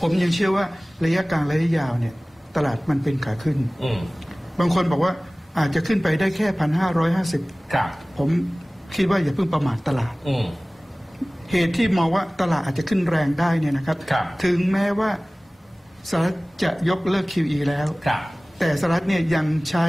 ผมยังเชื่อว่าระยะกลางระยะยาวเนี่ย ตลาดมันเป็นขาขึ้น อืมบางคนบอกว่าอาจจะขึ้นไปได้แค่พันห้าร้อยห้าสิบครับผมคิดว่าอย่าเพิ่งประมาทตลาด อืมเหตุที่มองว่าตลาดอาจจะขึ้นแรงได้เนี่ยนะครับ ครับ ถึงแม้ว่าสหรัฐจะยกเลิก QE แล้ว ครับ แต่สหรัฐเนี่ยยังใช้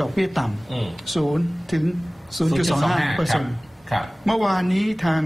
ดอกเบี้ยต่อืมำศูนย์ถึง 0.25เปอร์ครัเซ็บนต์ ครับ เมื่อวานนี้ทาง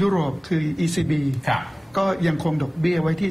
ยุโรปคือ ECB ครับ ก็ยังคงดอกเบี้ยไว้ที่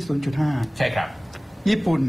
ใช่ครับ0.5ญี่ปุ่น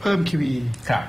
เพิ่ม QE ครับ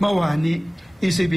เมื่อวานนี้ ECB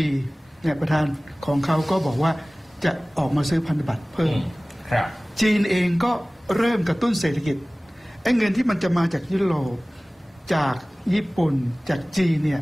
เนี่ยประธานของเขาก็บอกว่าจะออกมาซื้อพันธบัตรเพิ่อืมมครับ จีนเองก็เริ่มกระตุ้นเศรษฐกิจไอ้เงินที่มันจะมาจากยุโรปจากญี่ปุ่นจากจีนเนี่ย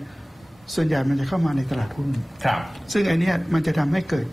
ส่วนใหญ่มันจะเข้ามาในตลาดหุ้นครับ ซึ่งไอเนี้ยมันจะทำให้เกิด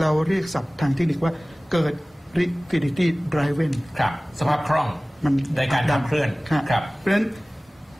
เราเรียกศัพท์ทางเทคนิคว่าเกิด liquidity driven ครับสภาพคล่องมันในการขับเคลื่อนครับครับเพราะฉะนั้น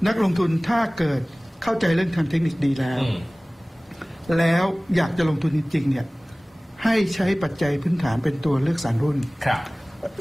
นักลงทุนถ้าเกิดเข้าใจเรื่องทางเทคนิคดีแล้วอืมแล้วอยากจะลงทุนจริงๆเนี่ยให้ใช้ปัจจัยพื้นฐานเป็นตัวเลือกสรรหุ้นครับ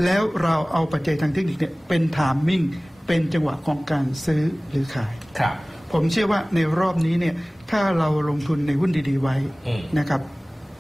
แล้วเราเอาปัจจัยทางเทคนิคเนี่ยเป็นไทามมิ่งเป็นจังหวะของการซื้อหรือขายครับ ผมเชื่อว่าในรอบนี้เนี่ยถ้าเราลงทุนในหุ้นดีๆไว้อืมนะครับ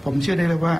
ผมเชื่อได้เลยว่า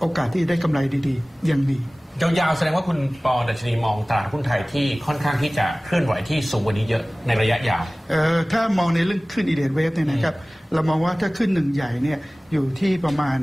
โอกาสที่จะได้กำไรดีๆ ยังมียาวๆแสดงว่าคุณปอดัชนีมองตลาดหุ้นไทยที่ค่อนข้างที่จะเคลื่อนไหวที่สูงกว่านี้เยอะในระยะยาวเอ่อถ้ามองในเรื่องขึ้นอีเดนเวฟเนี่ยนะครับ เรามองว่าถ้าขึ้นหนึ่งใหญ่เนี่ยอยู่ที่ประมาณ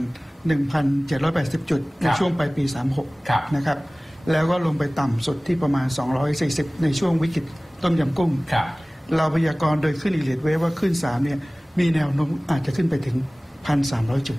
1,780 จุดในครับช่วงปลายปีครับ36 นะครับ แล้วก็ลงไปต่ำสุดที่ประมาณ 240 ในช่วงวิกฤตต้มยำกุ้งครับเราพยากรณ์โดยขึ้นอีเดนเวฟว่าขึ้น3เนี่ยมีแนวโน้มอาจจะขึ้นไปถึง 1,300 จุด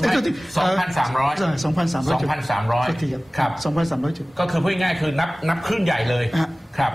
พันสามร้อยเอ้ยโทษทีสองพันสามร้อยใช่2,300จุด2,300โทษทีครับ2,300จุดก็คือพูดง่ายๆคือนับนับครึ่งใหญ่เลยฮะครับ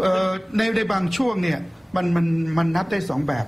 เอ่อในในบางช่วงเนี่ยมันมันมันนับได้สองแบบ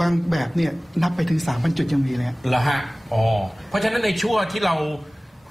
บางแบบเนี่ยนับไปถึง3,000จุดยังมีเลยฮะเหรอฮะอ๋อเพราะฉะนั้นในช่วงที่เรา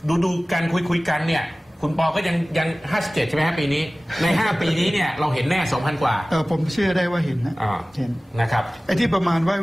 ดูดูกันคุยคุยกันเนี่ยคุณปอก็ยังยังห้าสิบเจ็ดใช่ไหมฮะปีนี้ ในห้าปีนี้เนี่ยเราเห็นแน่สองพันกว่าเออผมเชื่อได้ว่าเห็นนะอ่าเห็นนะครับไอ้ที่ประมาณว่า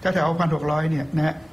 แถวพันหกร้อยเนี่ยนะฮะครับ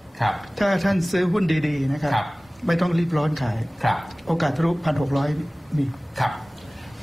ถ้าท่านซื้อหุ้นดีๆนะครับครับไม่ต้องรีบร้อนขายครับโอกาสทะลุพันหกร้อยมีครับ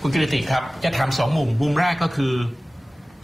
คุณกิรติครับ จะถามสองมุมมุมแรกก็คือ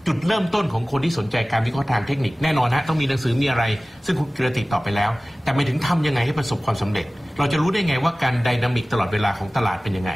จุดเริ่มต้นของคนที่สนใจการวิเคราะห์ทางเทคนิคแน่นอนฮะต้องมีหนังสือมีอะไร ซึ่งคุณกิรติตอบไปแล้ว แต่ไม่ถึงทำยังไงให้ประสบความสำเร็จ เราจะรู้ได้ไงว่าการไดนามิกตลอดเวลาของตลาดเป็นยังไง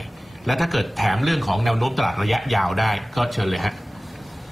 และถ้าเกิดแถมเรื่องของแนวโน้มตลาดระยะยาวได้ก็เชิญเลยฮะ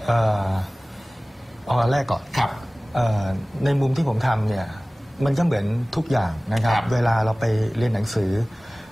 เอ่อเอาอันแรกก่อนครับเอ่อในมุมที่ผมทำเนี่ย มันก็เหมือนทุกอย่างนะครับ ครับ เวลาเราไปเรียนหนังสือ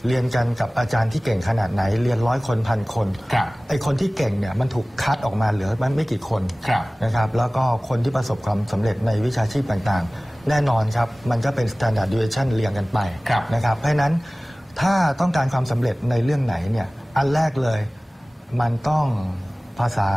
เรียนกันกับอาจารย์ที่เก่งขนาดไหน เรียนร้อยคนพันคนครับ ไอคนที่เก่งเนี่ยมันถูกคัดออกมาเหลือมันไม่กี่คนครับนะครับแล้วก็คนที่ประสบความสำเร็จในวิชาชีพต่างๆ แน่นอนครับ มันก็เป็น standard deviation เรียงกันไปครับนะครับเพราะฉะนั้นถ้าต้องการความสำเร็จในเรื่องไหนเนี่ยอันแรกเลย มันต้องภาษา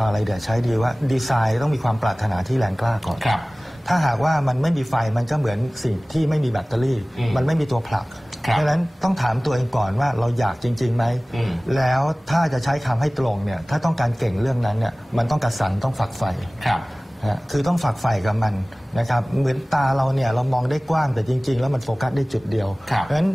อะไรเดี๋ยวใช้ดีว่าดีไซน์ต้องมีความปรารถนาที่แรงกล้าก่อน ครับ ถ้าหากว่ามันไม่มีไฟมันก็เหมือนสิ่งที่ไม่มีแบตเตอรี่ อืมมันไม่มีตัวผลักครับดังนั้นต้องถามตัวเองก่อนว่าเราอยากจริงๆไหมอืม แล้วถ้าจะใช้คำให้ตรงเนี่ยถ้าต้องการเก่งเรื่องนั้นเนี่ยมันต้องกระสันต้องฝักใฝ่ ครับ นะฮะคือต้องฝักใฝ่กับมันนะครับ เหมือนตาเราเนี่ยเรามองได้กว้างแต่จริง ๆ แล้วมันโฟกัสได้จุดเดียวครับเพราะฉะนั้น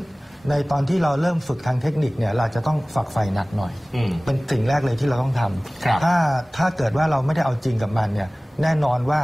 ในตอนที่เราเริ่มฝึกทางเทคนิคเนี่ยเราจะต้องฝักใฝ่หนักหน่อย อืมเป็นสิ่งแรกเลยที่เราต้องทำครับถ้าถ้าเกิดว่าเราไม่ได้เอาจริงกับมันเนี่ยแน่นอนว่า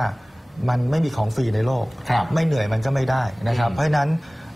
มันไม่มีของฟรีในโลก ครับไม่เหนื่อยมันก็ไม่ได้นะครับ อืม เพราะฉะนั้น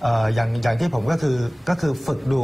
เอ่ออย่างอย่างที่ผมก็คือก็คือฝึกดู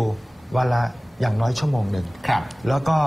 วันละอย่างน้อยชั่วโมงหนึ่ง ครับ แล้วก็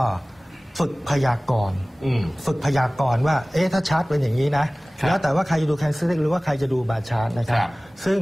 ฝึกพยากรณ์ อืม ฝึกพยากรณ์ว่า เอ๊ะ ถ้าชาร์ตเป็นอย่างนี้นะ ครับแล้วแต่ว่าใครจะดู candle หรือว่าใครจะดู bar chart นะครับ ครับซึ่ง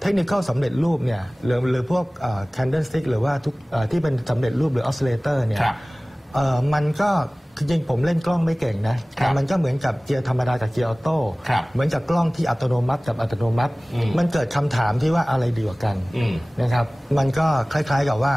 เทคนิคสำเร็จรูปเนี่ยหรือหรือพวก candlestick หรือว่าทุกเอ่อที่เป็นสำเร็จรูปหรือ oscillator เนี่ยครับ เอ่อมันก็ คือจริงๆผมเล่นกล้องไม่เก่งนะครัแต่บมันก็เหมือนกับเกียร์ธรรมดากับเกียร์ออโต้ครับเหมือนกับกล้องที่อัตโนมัติกับอัตโนมัติอืมมันเกิดคำถามที่ว่าอะไรดีกว่ากันอืมนะครับ มันก็คล้าย ๆกับว่า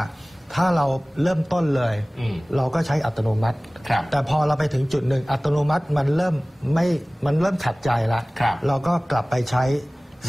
ถ้าเราเริ่มต้นเลยอืมเราก็ใช้อัตโนมัติครับแต่พอเราไปถึงจุดหนึ่งอัตโนมัติมันเริ่มไม่มันเริ่มขัดใจละครับเราก็กลับไปใช้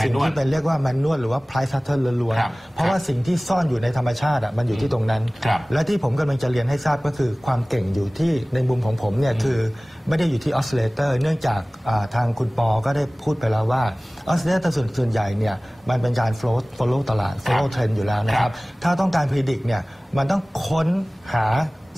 สิ่ง Manual ที่เป็นเรียกว่าแมนนวลหรือว่า price pattern ล้วนครับๆเพราะว่าสิ่งที่ซ่อนอยู่ในธรรมชาติอะมันอยู่ที่ตรงนั้นครับและที่ผมกำลังจะเรียนให้ทราบก็คือความเก่งอยู่ที่ในมุมของผมเนี่ยคือไม่ได้อยู่ที่ oscillator เนื่องจากอ่าทางคุณปอก็ได้พูดไปแล้วว่า oscillator ส่วนส่วนใหญ่เนี่ยมันเป็นการ flow follow ตลาด follow trend อยู่แล้วนะครับครับถ้าต้องการ predict เนี่ยมันต้องค้นหา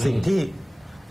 สิ่งที่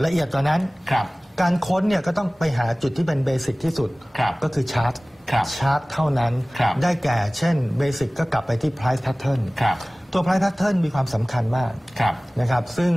ละเอียดกว่านั้นครับการค้นเนี่ยก็ต้องไปหาจุดที่เป็น basic ที่สุดครับก็คือชาร์ตครับ ชาร์ตเท่านั้นครับได้แก่เช่น basic ก็กลับไปที่ price pattern ครับตัว price pattern มีความสำคัญมากครับนะครับซึ่ง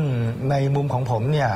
ในมุมของผมเนี่ย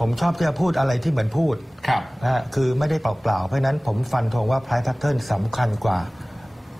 ผมชอบที่จะพูดอะไรที่เหมือนพูดครับนะฮะคือไม่ได้เปล่าๆ เพราะฉะนั้นผมฟันธงว่า price pattern สำคัญกว่า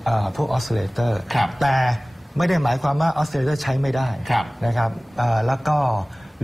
อ่าพวก oscillator ครับแต่ไม่ได้หมายความว่า oscillator ใช้ไม่ได้ครับนะครับอ่าแล้วก็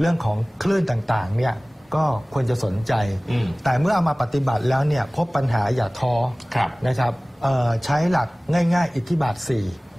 เรื่องของคลื่นต่างๆเนี่ย ก็ควรจะสนใจ อืม แต่เมื่อเอามาปฏิบัติแล้วเนี่ยพบปัญหาอย่าท้อครับ นะครับเอ่อใช้หลักง่าย ๆ อิทธิบาท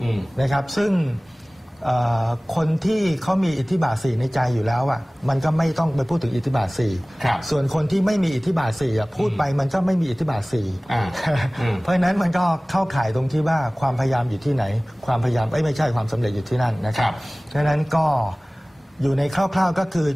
อืม 4นะครับซึ่งเอ่อคนที่เขามีอิทธิบาทสี่ในใจอยู่แล้วอะมันก็ไม่ต้องไปพูดถึงอิทธิบาทสี่ครับส่วนคนที่ไม่มีอิทธิบาทสี่อะพูดไปมันก็ไม่มีอิทธิบาทสี่อ่า อืม เพราะฉะนั้นมันก็เข้าข่ายตรงที่ว่าความพยายามอยู่ที่ไหน ความพยายามเอ้ยไม่ใช่ความสำเร็จอยู่ที่นั่นนะคครัรับบเพราะฉะนั้นก็อยู่ในคร่าวๆก็คือ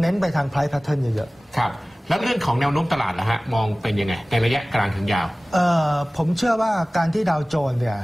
เน้นไปทางไพร์แพทเทิร์นเยอะครับ แล้วเรื่องของแนวโน้มตลาดล่ะฮะมองเป็นยังไง ในระยะกลางถึงยาว ๆเอ่อผมเชื่อว่าการที่ดาวโจนส์เนี่ย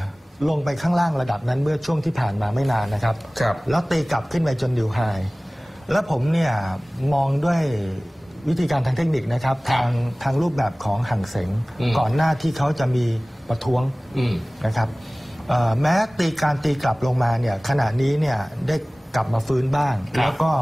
ลงไปข้างล่างระดับนั้นเมื่อช่วงที่ผ่านมาไม่นานนะครับ ครับ แล้วตีกลับขึ้นไปจนดิวไฮแล้วผมเนี่ยมองด้วยวิธีการทางเทคนิคนะครับ ครับทางทางรูปแบบของห่างเสงอืม ก่อนหน้าที่เขาจะมีประท้วงอืม นะครับเอ่อแม้ตีการตีกลับลงมาเนี่ยขณะนี้เนี่ยได้กลับมาฟื้นบ้าง ครับ แล้วก็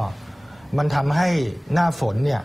มันทำให้หน้าฝนเนี่ย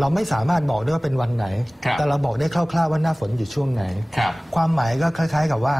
เราไม่สามารถบอกได้ว่าเป็นวันไหน ครับแต่เราบอกได้คร่าวๆว่าหน้าฝนอยู่ช่วงไหน ครับ ความหมายก็คล้าย ๆกับว่า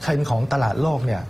เทรนด์ของตลาดโลกเนี่ย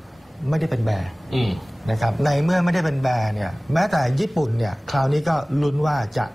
ไม่ได้เป็น bearอืม นะครับในเมื่อไม่ได้เป็น bear เนี่ยแม้แต่ญี่ปุ่นเนี่ยคราวนี้ก็ลุ้นว่าจะ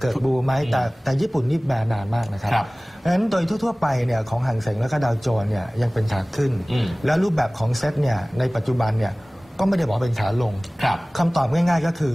เกิด bull ไหมแต่แต่ญี่ปุ่นนี่ bear นานมากนะครับครับเพราะฉะนั้นโดยทั่วๆไปเนี่ยของฮั่งเส็งแล้วก็ดาวโจนส์เนี่ยยังเป็นขาขึ้น อืม แล้วรูปแบบของเซตเนี่ยในปัจจุบันเนี่ยก็ไม่ได้บอกว่าเป็นขาลง ครับ คำตอบง่ายๆก็คือ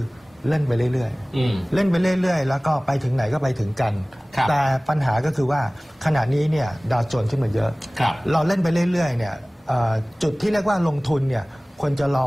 เล่นไปเรื่อยอืม ๆ เล่นไปเรื่อยๆ แล้วก็ไปถึงไหนก็ไปถึงกัน ครับแต่ปัญหาก็คือว่าขณะนี้เนี่ยดาวโจนส์ขึ้นมาเยอะ ครับ เราเล่นไปเรื่อยๆเนี่ยเอ่อจุดที่เรียกว่าลงทุนเนี่ยควรจะรอ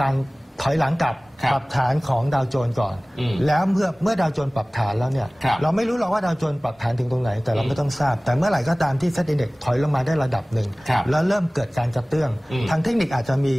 การถอยหลังกลับครับปรับฐานของดาวโจนส์ก่อน อืมแล้วเมื่อเมื่อดาวโจนส์ปรับฐานแล้วเนี่ยครับเราไม่รู้หรอกว่าดาวโจนส์ปรับฐานถึงตรงไหนแต่เราไม่ต้องทราบ แต่เมื่อไหร่ก็ตามที่เซ็ตอินเด็กถอยลงมาได้ระดับหนึ่งครับแล้วเริ่มเกิดการกระเตื้อง อืมทางเทคนิคอาจจะมี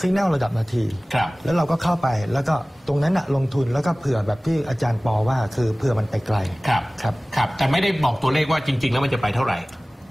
สัญญาณระดับนาทีครับแล้วเราก็เข้าไปแล้วก็ตรงนั้นนะลงทุนแล้วก็เผื่อแบบที่อาจารย์ปอว่าคือเผื่อมันไปไกลครับครับครับ แต่ไม่ได้บอกตัวเลขว่าจริง ๆ แล้วมันจะไปเท่าไหร่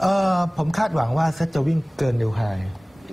เอ่อผมคาดหวังว่าเซ็ตจะวิ่งเกินนิวไฮ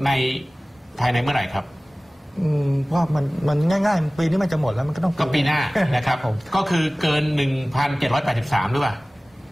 ในภายในเมื่อไหร่ครับอืมเพราะมันมันง่ายๆ ปีนี้มันจะหมดแล้วมันก็ต้องก็ปีหน้านะครับผมก็คือเกิน 1,783หรือเปล่า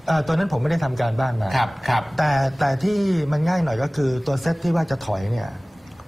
เอ่อตัวนั้นผมไม่ได้ทำการบ้านมาครับครับแต่แต่ที่มันง่ายหน่อยก็คือตัวเซตที่ว่าจะถอยเนี่ย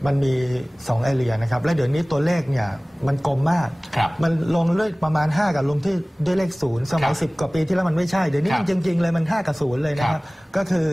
มันมี2เอเรียนะครับ และเดี๋ยวนี้ตัวเลขเนี่ยมันกลมมาก ครับมันลงด้วยประมาณ 5 กับลงที่ด้วยเลขศูนย์สมัคยรับสิบกว่าปีที่แล้วมันไม่ใช่ เดี๋ยวนี้ครับมันจริง ๆ เลยมัน 5 กับศูนย์เลยนะคครัรับบ ก็คือ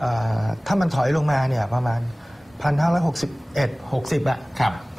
เอ่อถ้ามันถอยลงมาเนี่ยประมาณ 1,561 60อะครับ1,570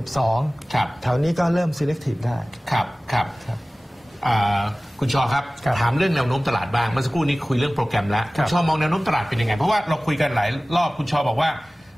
72 ครับแถวนี้ก็เริ่ม selective ได้ ครับครับครับอ่า คุณชอครับ ครับถามเรื่องแนวโน้มตลาดบ้างเมื่อสักครู่นี้คุยเรื่องโปรแกรมแล้วครับคุณชอมองแนวโน้มตลาดเป็นยังไง เพราะว่าเราคุยกันหลายรอบคุณชอบอกว่า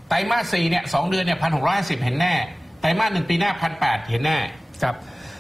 ไตรมาสสี่เนี่ยสองเดือนเนี่ยพันหกร้อยสิบเห็นแน่ไตรมาสหนึ่งปีหน้าพันแปดเห็นแน่ ครับ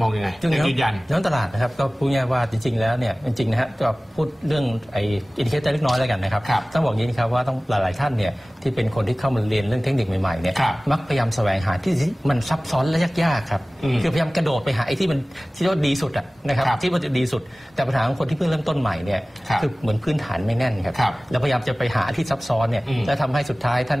มองยังไงซึ่งยังยืนยันย้อนตลาดนะครับก็พูดง่ายๆว่าจริง ๆ แล้วเนี่ยจริงๆนะฮะก็พูดเรื่องไอ้ indicator เล็กน้อยแล้วกันนะครับครับต้องบอกอย่างนี้นะครับว่าต้องหลายๆท่านเนี่ยที่เป็นคนที่เข้ามาเรียนเรื่องเทคนิคใหม่ๆเนี่ยครับมักพยายามแสวงหาที่มันซับซ้อนและยากๆครับอืมคือพยายามกระโดดไปหาไอ้ที่มันที่ว่าดีสุดอะนะครับครับที่ว่าจะดีสุด แต่ปัญหาของคนที่เพิ่งเริ่มต้นใหม่เนี่ยครับอเหมือนพื้นฐานไม่แน่นครับครับแล้วพยายามจะไปหาที่ซับซ้อนเนี่ยอืมแล้วทำให้สุดท้ายท่าน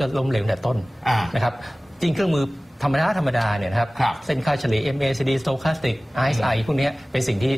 ก็ล้มเหลวแต่ต้นอ่านะครับจริงเครื่องมือ ธรรมดาธรรมดาเนี่ยนะครับครับเส้นค่าเฉลี่ย MACD Stochastic RSI พวกเนี้ยเป็นสิ่งที่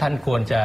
ท่านควรจะ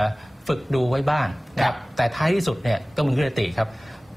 ฝึกดูไว้บ้างนะคครัรับบแต่ท้ายที่สุดเนี่ยก็เหมือนกระติครับ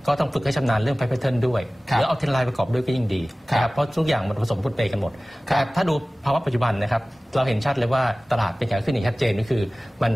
ก็ต้องฝึกให้ชำนาญเรื่องไพ p a t t e r n ด้วยครับหรือเอาเทรนไลน์ประกอบด้วยก็ยิ่งดีครับนะเพราะทุกอย่างมันผสมพุทเปกันหมดครับแต่ถ้าดูภาวะปัจจุบันนะครับเราเห็นชัดเลยว่าตลาดเป็นอย่างขึ้นอย่างชัดเจนก็คือ มัน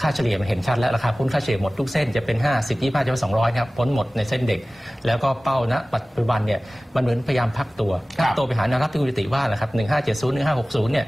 ค่าเฉลี่ยมันเห็นชัดแล้วราคาหุ้นค่าเฉลี่ยหมดทุกเส้นจะเป็น 50 25จะเป็น200ครับพ้นหมดในเส้นเด็ก แล้วก็เป้าณปัจจุบันเนี่ยมันเหมือนพยายามพักตัวครับพักตัวไปหาแนวรับที่คุณติว่าแหละครับ1570 1560เนี่ย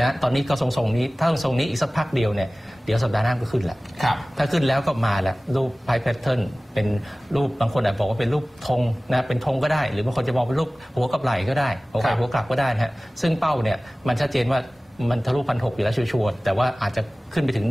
นะตอนนี้ก็ทรงๆนี้ถ้าทรงๆนี้อีกสักพักเดียวเนี่ย เดี๋ยวสัปดาห์หน้าก็ขึ้นแหละครับถ้าขึ้นแล้วก็มาแหละรูปไพแพทเทิร์นเป็นรูปบางคนอาจบอกว่าเป็นรูปธงนะเป็นธงก็ได้ หรือบางคนจะมองเป็นรูปหัวกับไหล่ก็ได้หัวไหครัล่บหัวกลับก็ได้นะฮะซึ่งเป้าเนี่ยมันชัดเจนว่ามันทะลุพันหกอยู่แล้วชัวร์ๆแต่ว่าอาจจะขึ้นไปถึง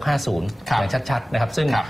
1650ครับอย่างชัดๆนะครับซึ่งครับ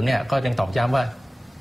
1650เนี่ยก็ยังตอกย้ำว่า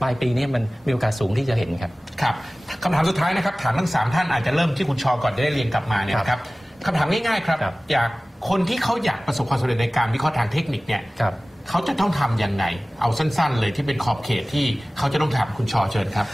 ปลายปีนี้มันมีโอกาสสูงที่จะเห็นครับครับคำถามสุดท้ายนะครับถามทั้งสามท่านอาจจะเริ่มที่คุณชอก่อนจะได้เรียงกลับมาเนี่ยนะครับคำถามง่ายๆครับครับอยาก คนที่เขาอยากประสบความสำเร็จในการวิเคราะห์ทางเทคนิคเนี่ยครับ เขาจะต้องทำยังไง เอาสั้นๆ เลยที่เป็นขอบเขตที่เขาจะต้องทำคุณชอเชิญครับ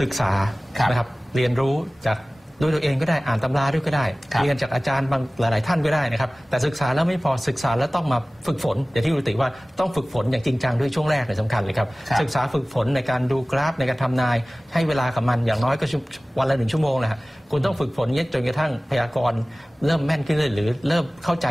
ศึกษาครับนะครับเรียนรู้จากด้วยตัวเองก็ได้อ่านตำราด้วยก็ได้ ครับเรียนจากอาจารย์บางหลาย ๆ ท่านก็ได้นะครับแต่ศึกษาแล้วไม่พอศึกษาแล้วต้องมาฝึกฝนอย่างที่คุณติว่าต้องฝึกฝนอย่างจริงจังด้วยช่วงแรกเนี่ยสำคัญเลยครับครับ ศึกษาฝึกฝนในการดูกราฟในการทำนาย ให้เวลากับมันอย่างน้อยก็ชั่ววันละหนึ่งชั่วโมงนะฮะ คุณต้องฝึกฝนเนี้ยจนกระทั่งพยากรณ์เริ่มแม่นขึ้นเรื่อยๆหรือเริ่มเข้าใจ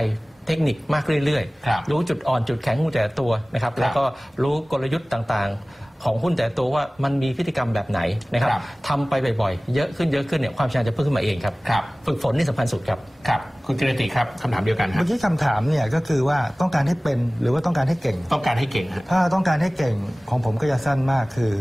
เทคนิคมากเรื่อยครับรู้จุดอ่อนจุดแข็งของแต่ละตัวนะครับครับ แล้วก็รู้กลยุทธ์ต่างๆ ของหุ้นแต่ละตัวว่ามันมีพฤติกรรมแบบไหนนะครับครับ ทำไปบ่อยๆ เยอะขึ้นเยอะขึ้นเนี่ยความชำนาญจะเพิ่มขึ้นมาเองครับ ครับ ฝึกฝนนี่สำคัญสุดครับ ครับ คุณกิรติครับคำถามเดียวกันครัเมื่บอกี้คำถามเนี่ยก็คือว่าต้องการให้เป็นหรือว่าต้องการให้เก่ง ต้องการให้เก่งฮะ ถ้าต้องการให้เก่งของผมก็จะสั้นมากคือ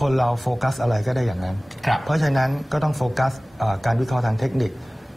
คนเราโฟกัสอะไรก็ได้อย่างนั้นครับเพราะฉะนั้นก็ต้องโฟกัสเอ่อการวิเคราะห์ทางเทคนิค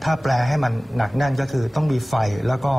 ถ้าแปลให้มันหนักแน่นก็คือต้องมีไฟแล้วก็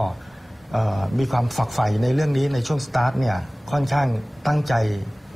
เอ่อมีความฝักใฝ่ในเรื่องนี้ในช่วงสตาร์ทเนี่ยค่อนข้างตั้งใจ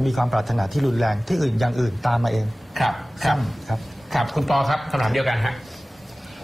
มีความปรารถนาที่รุนแรงที่อื่นอย่างอื่นตามมาเอง ครับ ครับ ครับครับคุณปอครับคำถามเดียวกันฮะ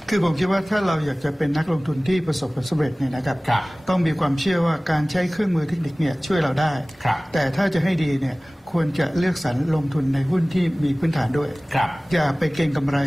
คือผมคิดว่าถ้าเราอยากจะเป็นนักลงทุนที่ประสบผลสำเร็จเนี่ยนะครับครับต้องมีความเชื่อว่าการใช้เครื่องมือเทคนิคเนี่ยช่วยเราได้ครับแต่ถ้าจะให้ดีเนี่ยควรจะเลือกสรรลงทุนในหุ้นที่มีพื้นฐานด้วยครับอย่าไปเก็งกำไร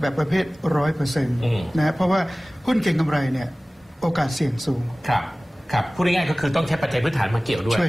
แบบประเภทร้อยเปอร์เซ็นต์อืมนะเพราะว่าหุ้นเก็งกำไรเนี่ยโอกาสเสี่ยงสูง ครับ ครับพูดง่ายๆก็คือต้องใช้ปัจจัยพื้นฐานมาเกี่ยวด้วยใช่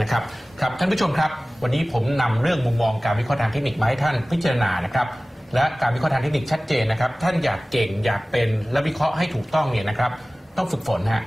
นะครับครับท่านผู้ชมครับ วันนี้ผมนำเรื่องมุมมองการวิเคราะห์ทางเทคนิคมาให้ท่านพิจารณานะครับ และการวิเคราะห์ทางเทคนิคชัดเจนนะครับ ท่านอยากเก่งอยากเป็นและวิเคราะห์ให้ถูกต้องเนี่ยนะครับ ต้องฝึกฝนฮะ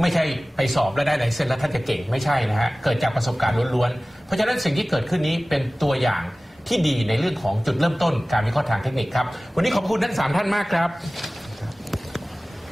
ไม่ใช่ไปสอบแล้วได้ไลเซนแล้วท่านจะเก่งไม่ใช่นะฮะเกิดจากประสบการณ์ล้วนๆเพราะฉะนั้นสิ่งที่เกิดขึ้นนี้เป็นตัวอย่างที่ดีในเรื่องของจุดเริ่มต้นการวิเคราะห์ทางเทคนิคครับวันนี้ขอบคุณทั้งสามท่านมากครับ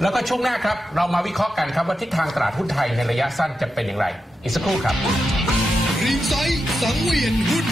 แล้วก็ช่วงหน้าครับ เรามาวิเคราะห์กันครับว่าทิศทางตลาดหุ้นไทยในระยะสั้นจะเป็นอย่างไร อีกสักครู่ครับริงไซต์สังเวียนหุ้น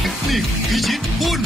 เทคนิคพิชิตหุ้น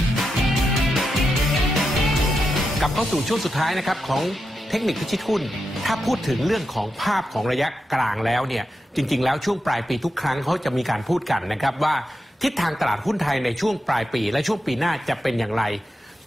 ลับเข้าสู่ช่วงสุดท้ายนะครับของเทคนิคพิชิตหุ้น ถ้าพูดถึงเรื่องของภาพของระยะกลางแล้วเนี่ยจริง ๆ แล้วช่วงปลายปีทุกครั้งเขาจะมีการพูดกันนะครับว่าทิศทางตลาดหุ้นไทยในช่วงปลายปี และช่วงปีหน้าจะเป็นอย่างไร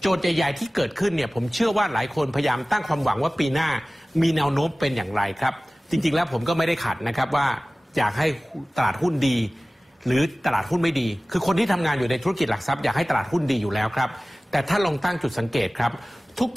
โจทย์ใหญ่ๆที่เกิดขึ้นเนี่ยผมเชื่อว่าหลายคนพยายามตั้งความหวังว่าปีหน้ามีแนวโน้มเป็นอย่างไรครับ จริง ๆ แล้วผมก็ไม่ได้ขัดนะครับว่าอยากให้ตลาดหุ้นดี หรือตลาดหุ้นไม่ดี คือคนที่ทำงานอยู่ในธุรกิจหลักทรัพย์อยากให้ตลาดหุ้นดีอยู่แล้วครับแต่ถ้าลองตั้งจุดสังเกตครับ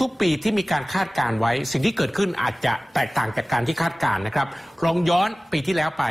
ทุกๆ ปีที่มีการคาดการไว้ สิ่งที่เกิดขึ้นอาจจะแตกต่างจากการที่คาดการนะครับลองย้อนปีที่แล้วไป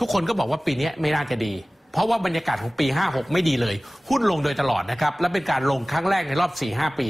ทุกคนก็บอกว่าปีนี้ไม่น่าจะดี เพราะว่าบรรยากาศของปี 56 ไม่ดีเลย หุ้นลงโดยตลอดนะครับและเป็นการลงครั้งแรกในรอบ 4-5 ปี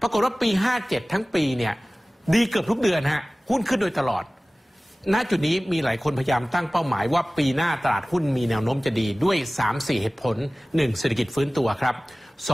ปรากฏว่าปี 57 ทั้งปีเนี่ยดีเกือบทุกเดือนฮะหุ้นขึ้นโดยตลอดณจุดนี้มีหลายคนพยายามตั้งเป้าหมายว่าปีหน้าตลาดหุ้นมีแนวโน้มจะดีด้วย 3-4 เหตุผล 1. เศรษฐกิจฟื้นตัวครับ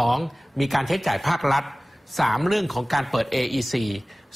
2. มีการใช้จ่ายภาครัฐ 3. เรื่องของการเปิด AEC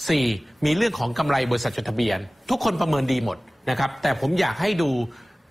4. มีเรื่องของกำไรบริษัทจดทะเบียน ทุกคนประเมินดีหมดนะครับแต่ผมอยากให้ดู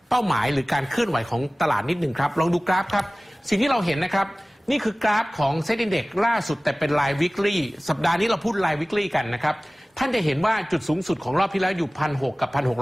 เป้าหมายหรือการเคลื่อนไหวของตลาดนิดหนึ่งครับ ลองดูกราฟครับ สิ่งที่เราเห็นนะครับ นี่คือกราฟของเซ็ตอินเด็กล่าสุดแต่เป็นรายวิกฤตสัปดาห์นี้เราพูดรายวิกฤตกันนะครับ ท่านจะเห็นว่าจุดสูงสุดของรอบที่แล้วอยู่พันหกับพันหก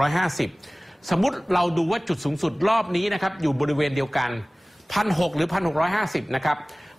สมมติเราดูว่าจุดสูงสุดรอบนี้นะครับอยู่บริเวณเดียวกันพันห้าหรือพันหกนะครับ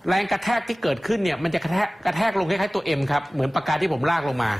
แรงกระแทกที่เกิดขึ้นเนี่ยมันจะกระแทกกระแทกลงคล้ายๆตัว M ครับเหมือนปากกาที่ผมลากลงมา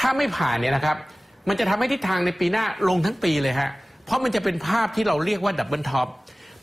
ถ้าไม่ผ่านเนี่ยนะครับ มันจะทำให้ทิศทางในปีหน้าลงทั้งปีเลยฮะเพราะมันจะเป็นภาพที่เราเรียกว่า double top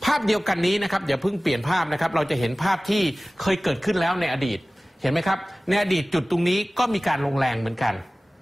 ภาพเดียวกันนี้นะครับอย่าเพิ่งเปลี่ยนภาพนะครับ เราจะเห็นภาพที่เคยเกิดขึ้นแล้วในอดีต เห็นไหมครับ ในอดีตจุดตรงนี้ก็มีการลงแรงเหมือนกัน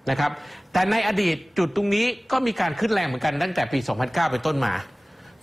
นะครับ แต่ในอดีตจุดตรงนี้ก็มีการขึ้นแรงเหมือนกันตั้งแต่ปี 2009 เป็นต้นมา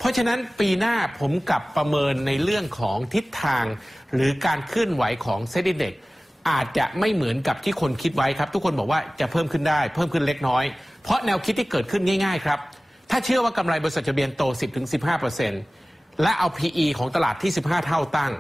เพราะฉะนั้นปีหน้าผมกลับประเมินในเรื่องของทิศทาง หรือการเคลื่อนไหวของเซ็นดิเด็กอาจจะไม่เหมือนกับที่คนคิดไว้ครับ ทุกคนบอกว่าจะเพิ่มขึ้นได้ เพิ่มขึ้นเล็กน้อย เพราะแนวคิดที่เกิดขึ้นง่าย ๆ ครับ ถ้าเชื่อว่ากำไรบริษัทจดทะเบียนโต 10-15%และเอา PE ของตลาดที่ 15 เท่าตั้ง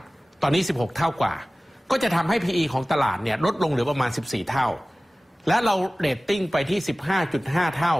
ตอนนี้ 16 เท่ากว่า ก็จะทำให้ PE ของตลาดเนี่ยลดลงเหลือประมาณ 14 เท่า และเราเรตติ้งไปที่ 15.5 เท่า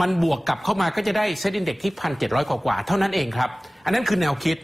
มันบวกกลับเข้ามาก็จะได้เซ็นดินเด็กที่1,700กว่าเท่านั้นเองครับ อันนั้นคือแนวคิด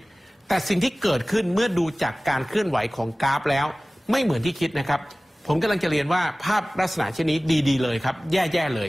แต่สิ่งที่เกิดขึ้นเมื่อดูจากการเคลื่อนไหวของกราฟแล้ว ไม่เหมือนที่คิดนะครับ ผมกำลังจะเรียนว่าภาพลักษณะเช่นนี้ดีๆเลยครับ แย่ๆเลย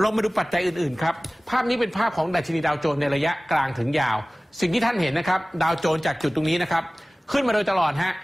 เรามาดูปัจจัยอื่นๆครับภาพนี้เป็นภาพของดัชนีดาวโจนส์ในระยะกลางถึงยาว สิ่งที่ท่านเห็นนะครับ ดาวโจนส์จากจุดตรงนี้นะครับ ขึ้นมาโดยตลอดฮะ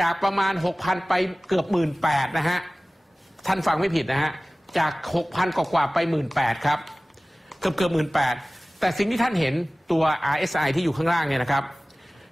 จากประมาณ 6,000 ไปเกือบ 18,000นะฮะท่านฟังไม่ผิดนะฮะจาก 6,000 กว่าไป 18,000ครับ เกือบเกือบหมื่นแปดแต่สิ่งที่ท่านเห็นตัว RSI ที่อยู่ข้างล่างเนี่ยนะครับ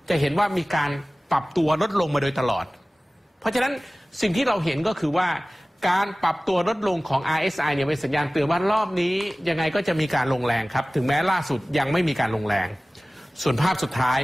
จะเห็นว่ามีการปรับตัวลดลงมาโดยตลอด เพราะฉะนั้นสิ่งที่เราเห็นก็คือว่าการปรับตัวลดลงของ RSI เนี่ยเป็นสัญญาณเตือนว่ารอบนี้ยังไงก็จะมีการลงแรงครับ ถึงแม้ล่าสุดยังไม่มีการลงแรง ส่วนภาพสุดท้าย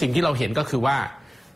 สิ่งที่เราเห็นก็คือว่า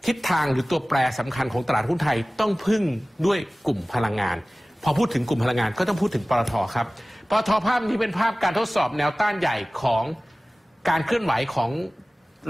ทิศทางหรือตัวแปรสำคัญของตลาดหุ้นไทยต้องพึ่งด้วยกลุ่มพลังงาน พอพูดถึงกลุ่มพลังงานก็ต้องพูดถึงปตทครับ ปทภาพนี้เป็นภาพการทดสอบแนวต้านใหญ่ของการเคลื่อนไหวของ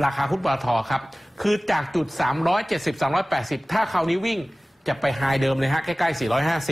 ราคาหุ้นปตทครับ คือจากจุด 370 380 ถ้าคราวนี้วิ่งจะไปไฮเดิมเลยฮะ ใกล้ๆ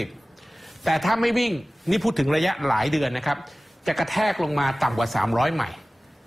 450 แต่ถ้าไม่วิ่งนี่พูดถึงระยะหลายเดือนนะครับ จะกระแทกลงมาต่ำกว่า 300 ใหม่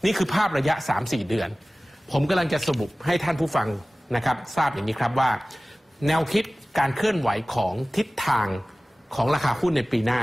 นี่คือภาพระยะ 3-4 เดือน ผมกำลังจะสรุปให้ท่านผู้ฟังนะครับ ทราบอย่างนี้ครับว่า แนวคิดการเคลื่อนไหวของทิศทางของราคาหุ้นในปีหน้า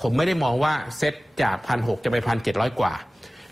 ผมไม่ได้มองว่าเซ็ตจากพันหจะไปพันเกว่า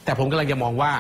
แต่ผมกำลังจะมองว่า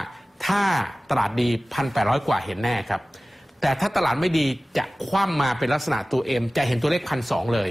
ถ้าตลาดดีพันแปกว่าเห็นแน่ครับ แต่ถ้าตลาดไม่ดีจะคว่ำมาเป็นลักษณะตัวเอ็มจะเห็นตัวเลขพันสเลย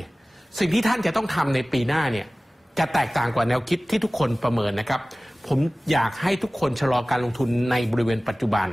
สิ่งที่ท่านจะต้องทำในปีหน้าเนี่ยจะแตกต่างกว่าแนวคิดที่ทุกคนประเมินนะครับ ผมอยากให้ทุกคนชะลอการลงทุนในบริเวณปัจจุบัน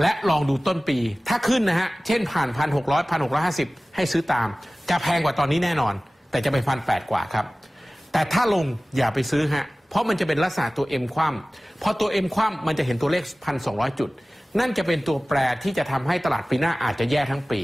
และลองดูต้นปี ถ้าขึ้นนะฮะ เช่นผ่านพันหกร้อยพันหกร้อยห้าสิบให้ซื้อตาม จะแพงกว่าตอนนี้แน่นอน แต่จะไปพันแปดกว่าครับ แต่ถ้าลงอย่าไปซื้อฮะ เพราะมันจะเป็นลักษณะตัว M คว่ำพอตัว M คว่ำมันจะเห็นตัวเลขพันสองจุด นั่นจะเป็นตัวแปรที่จะทำให้ตลาดปีหน้าอาจจะแย่ทั้งปี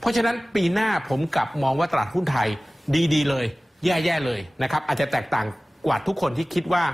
เพราะฉะนั้นปีหน้าผมกลับมองว่าตลาดหุ้นไทยดีๆ เลย แย่ๆเลยนะครับอาจจะแตกต่างกว่าทุกคนที่คิดว่า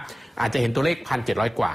อาจจะเห็นตัวเลขพันเจ็กว่า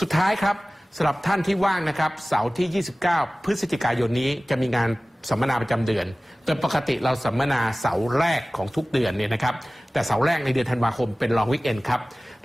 สุดท้ายครับสำหรับท่านที่ว่างนะครับเสาร์ที่ 29 พฤศจิกายนนี้จะมีงานสัมมนาประจำเดือนโดยปกติเราสัมมนาเสาร์แรกของทุกเดือนเนี่ยนะครับ แต่เสาแรกในเดือนธันวาคมเป็นลองวิกเอนครับ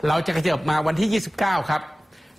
เราจะกระเจิบมาวันที่ 29 ครับ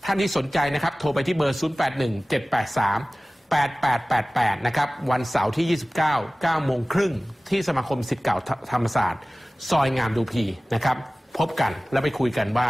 ท่านที่สนใจนะครับ โทรไปที่เบอร์ 081 783 8888 นะครับ วันเสาร์ที่ 29 9โมงครึ่งที่สมาคมสิทธิ์เก่าธรรมศาสตร์ ซอยงามดูพีนะครับ พบกันแล้วไปคุยกันว่า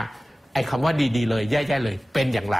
ไอ้คำว่าดีๆเลย แย่ๆเลยเป็นอย่างไร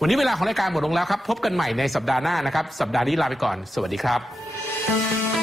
วันนี้เวลาของรายการหมดลงแล้วครับ พบกันใหม่ในสัปดาห์หน้านะครับ สัปดาห์นี้ลาไปก่อน สวัสดีครับ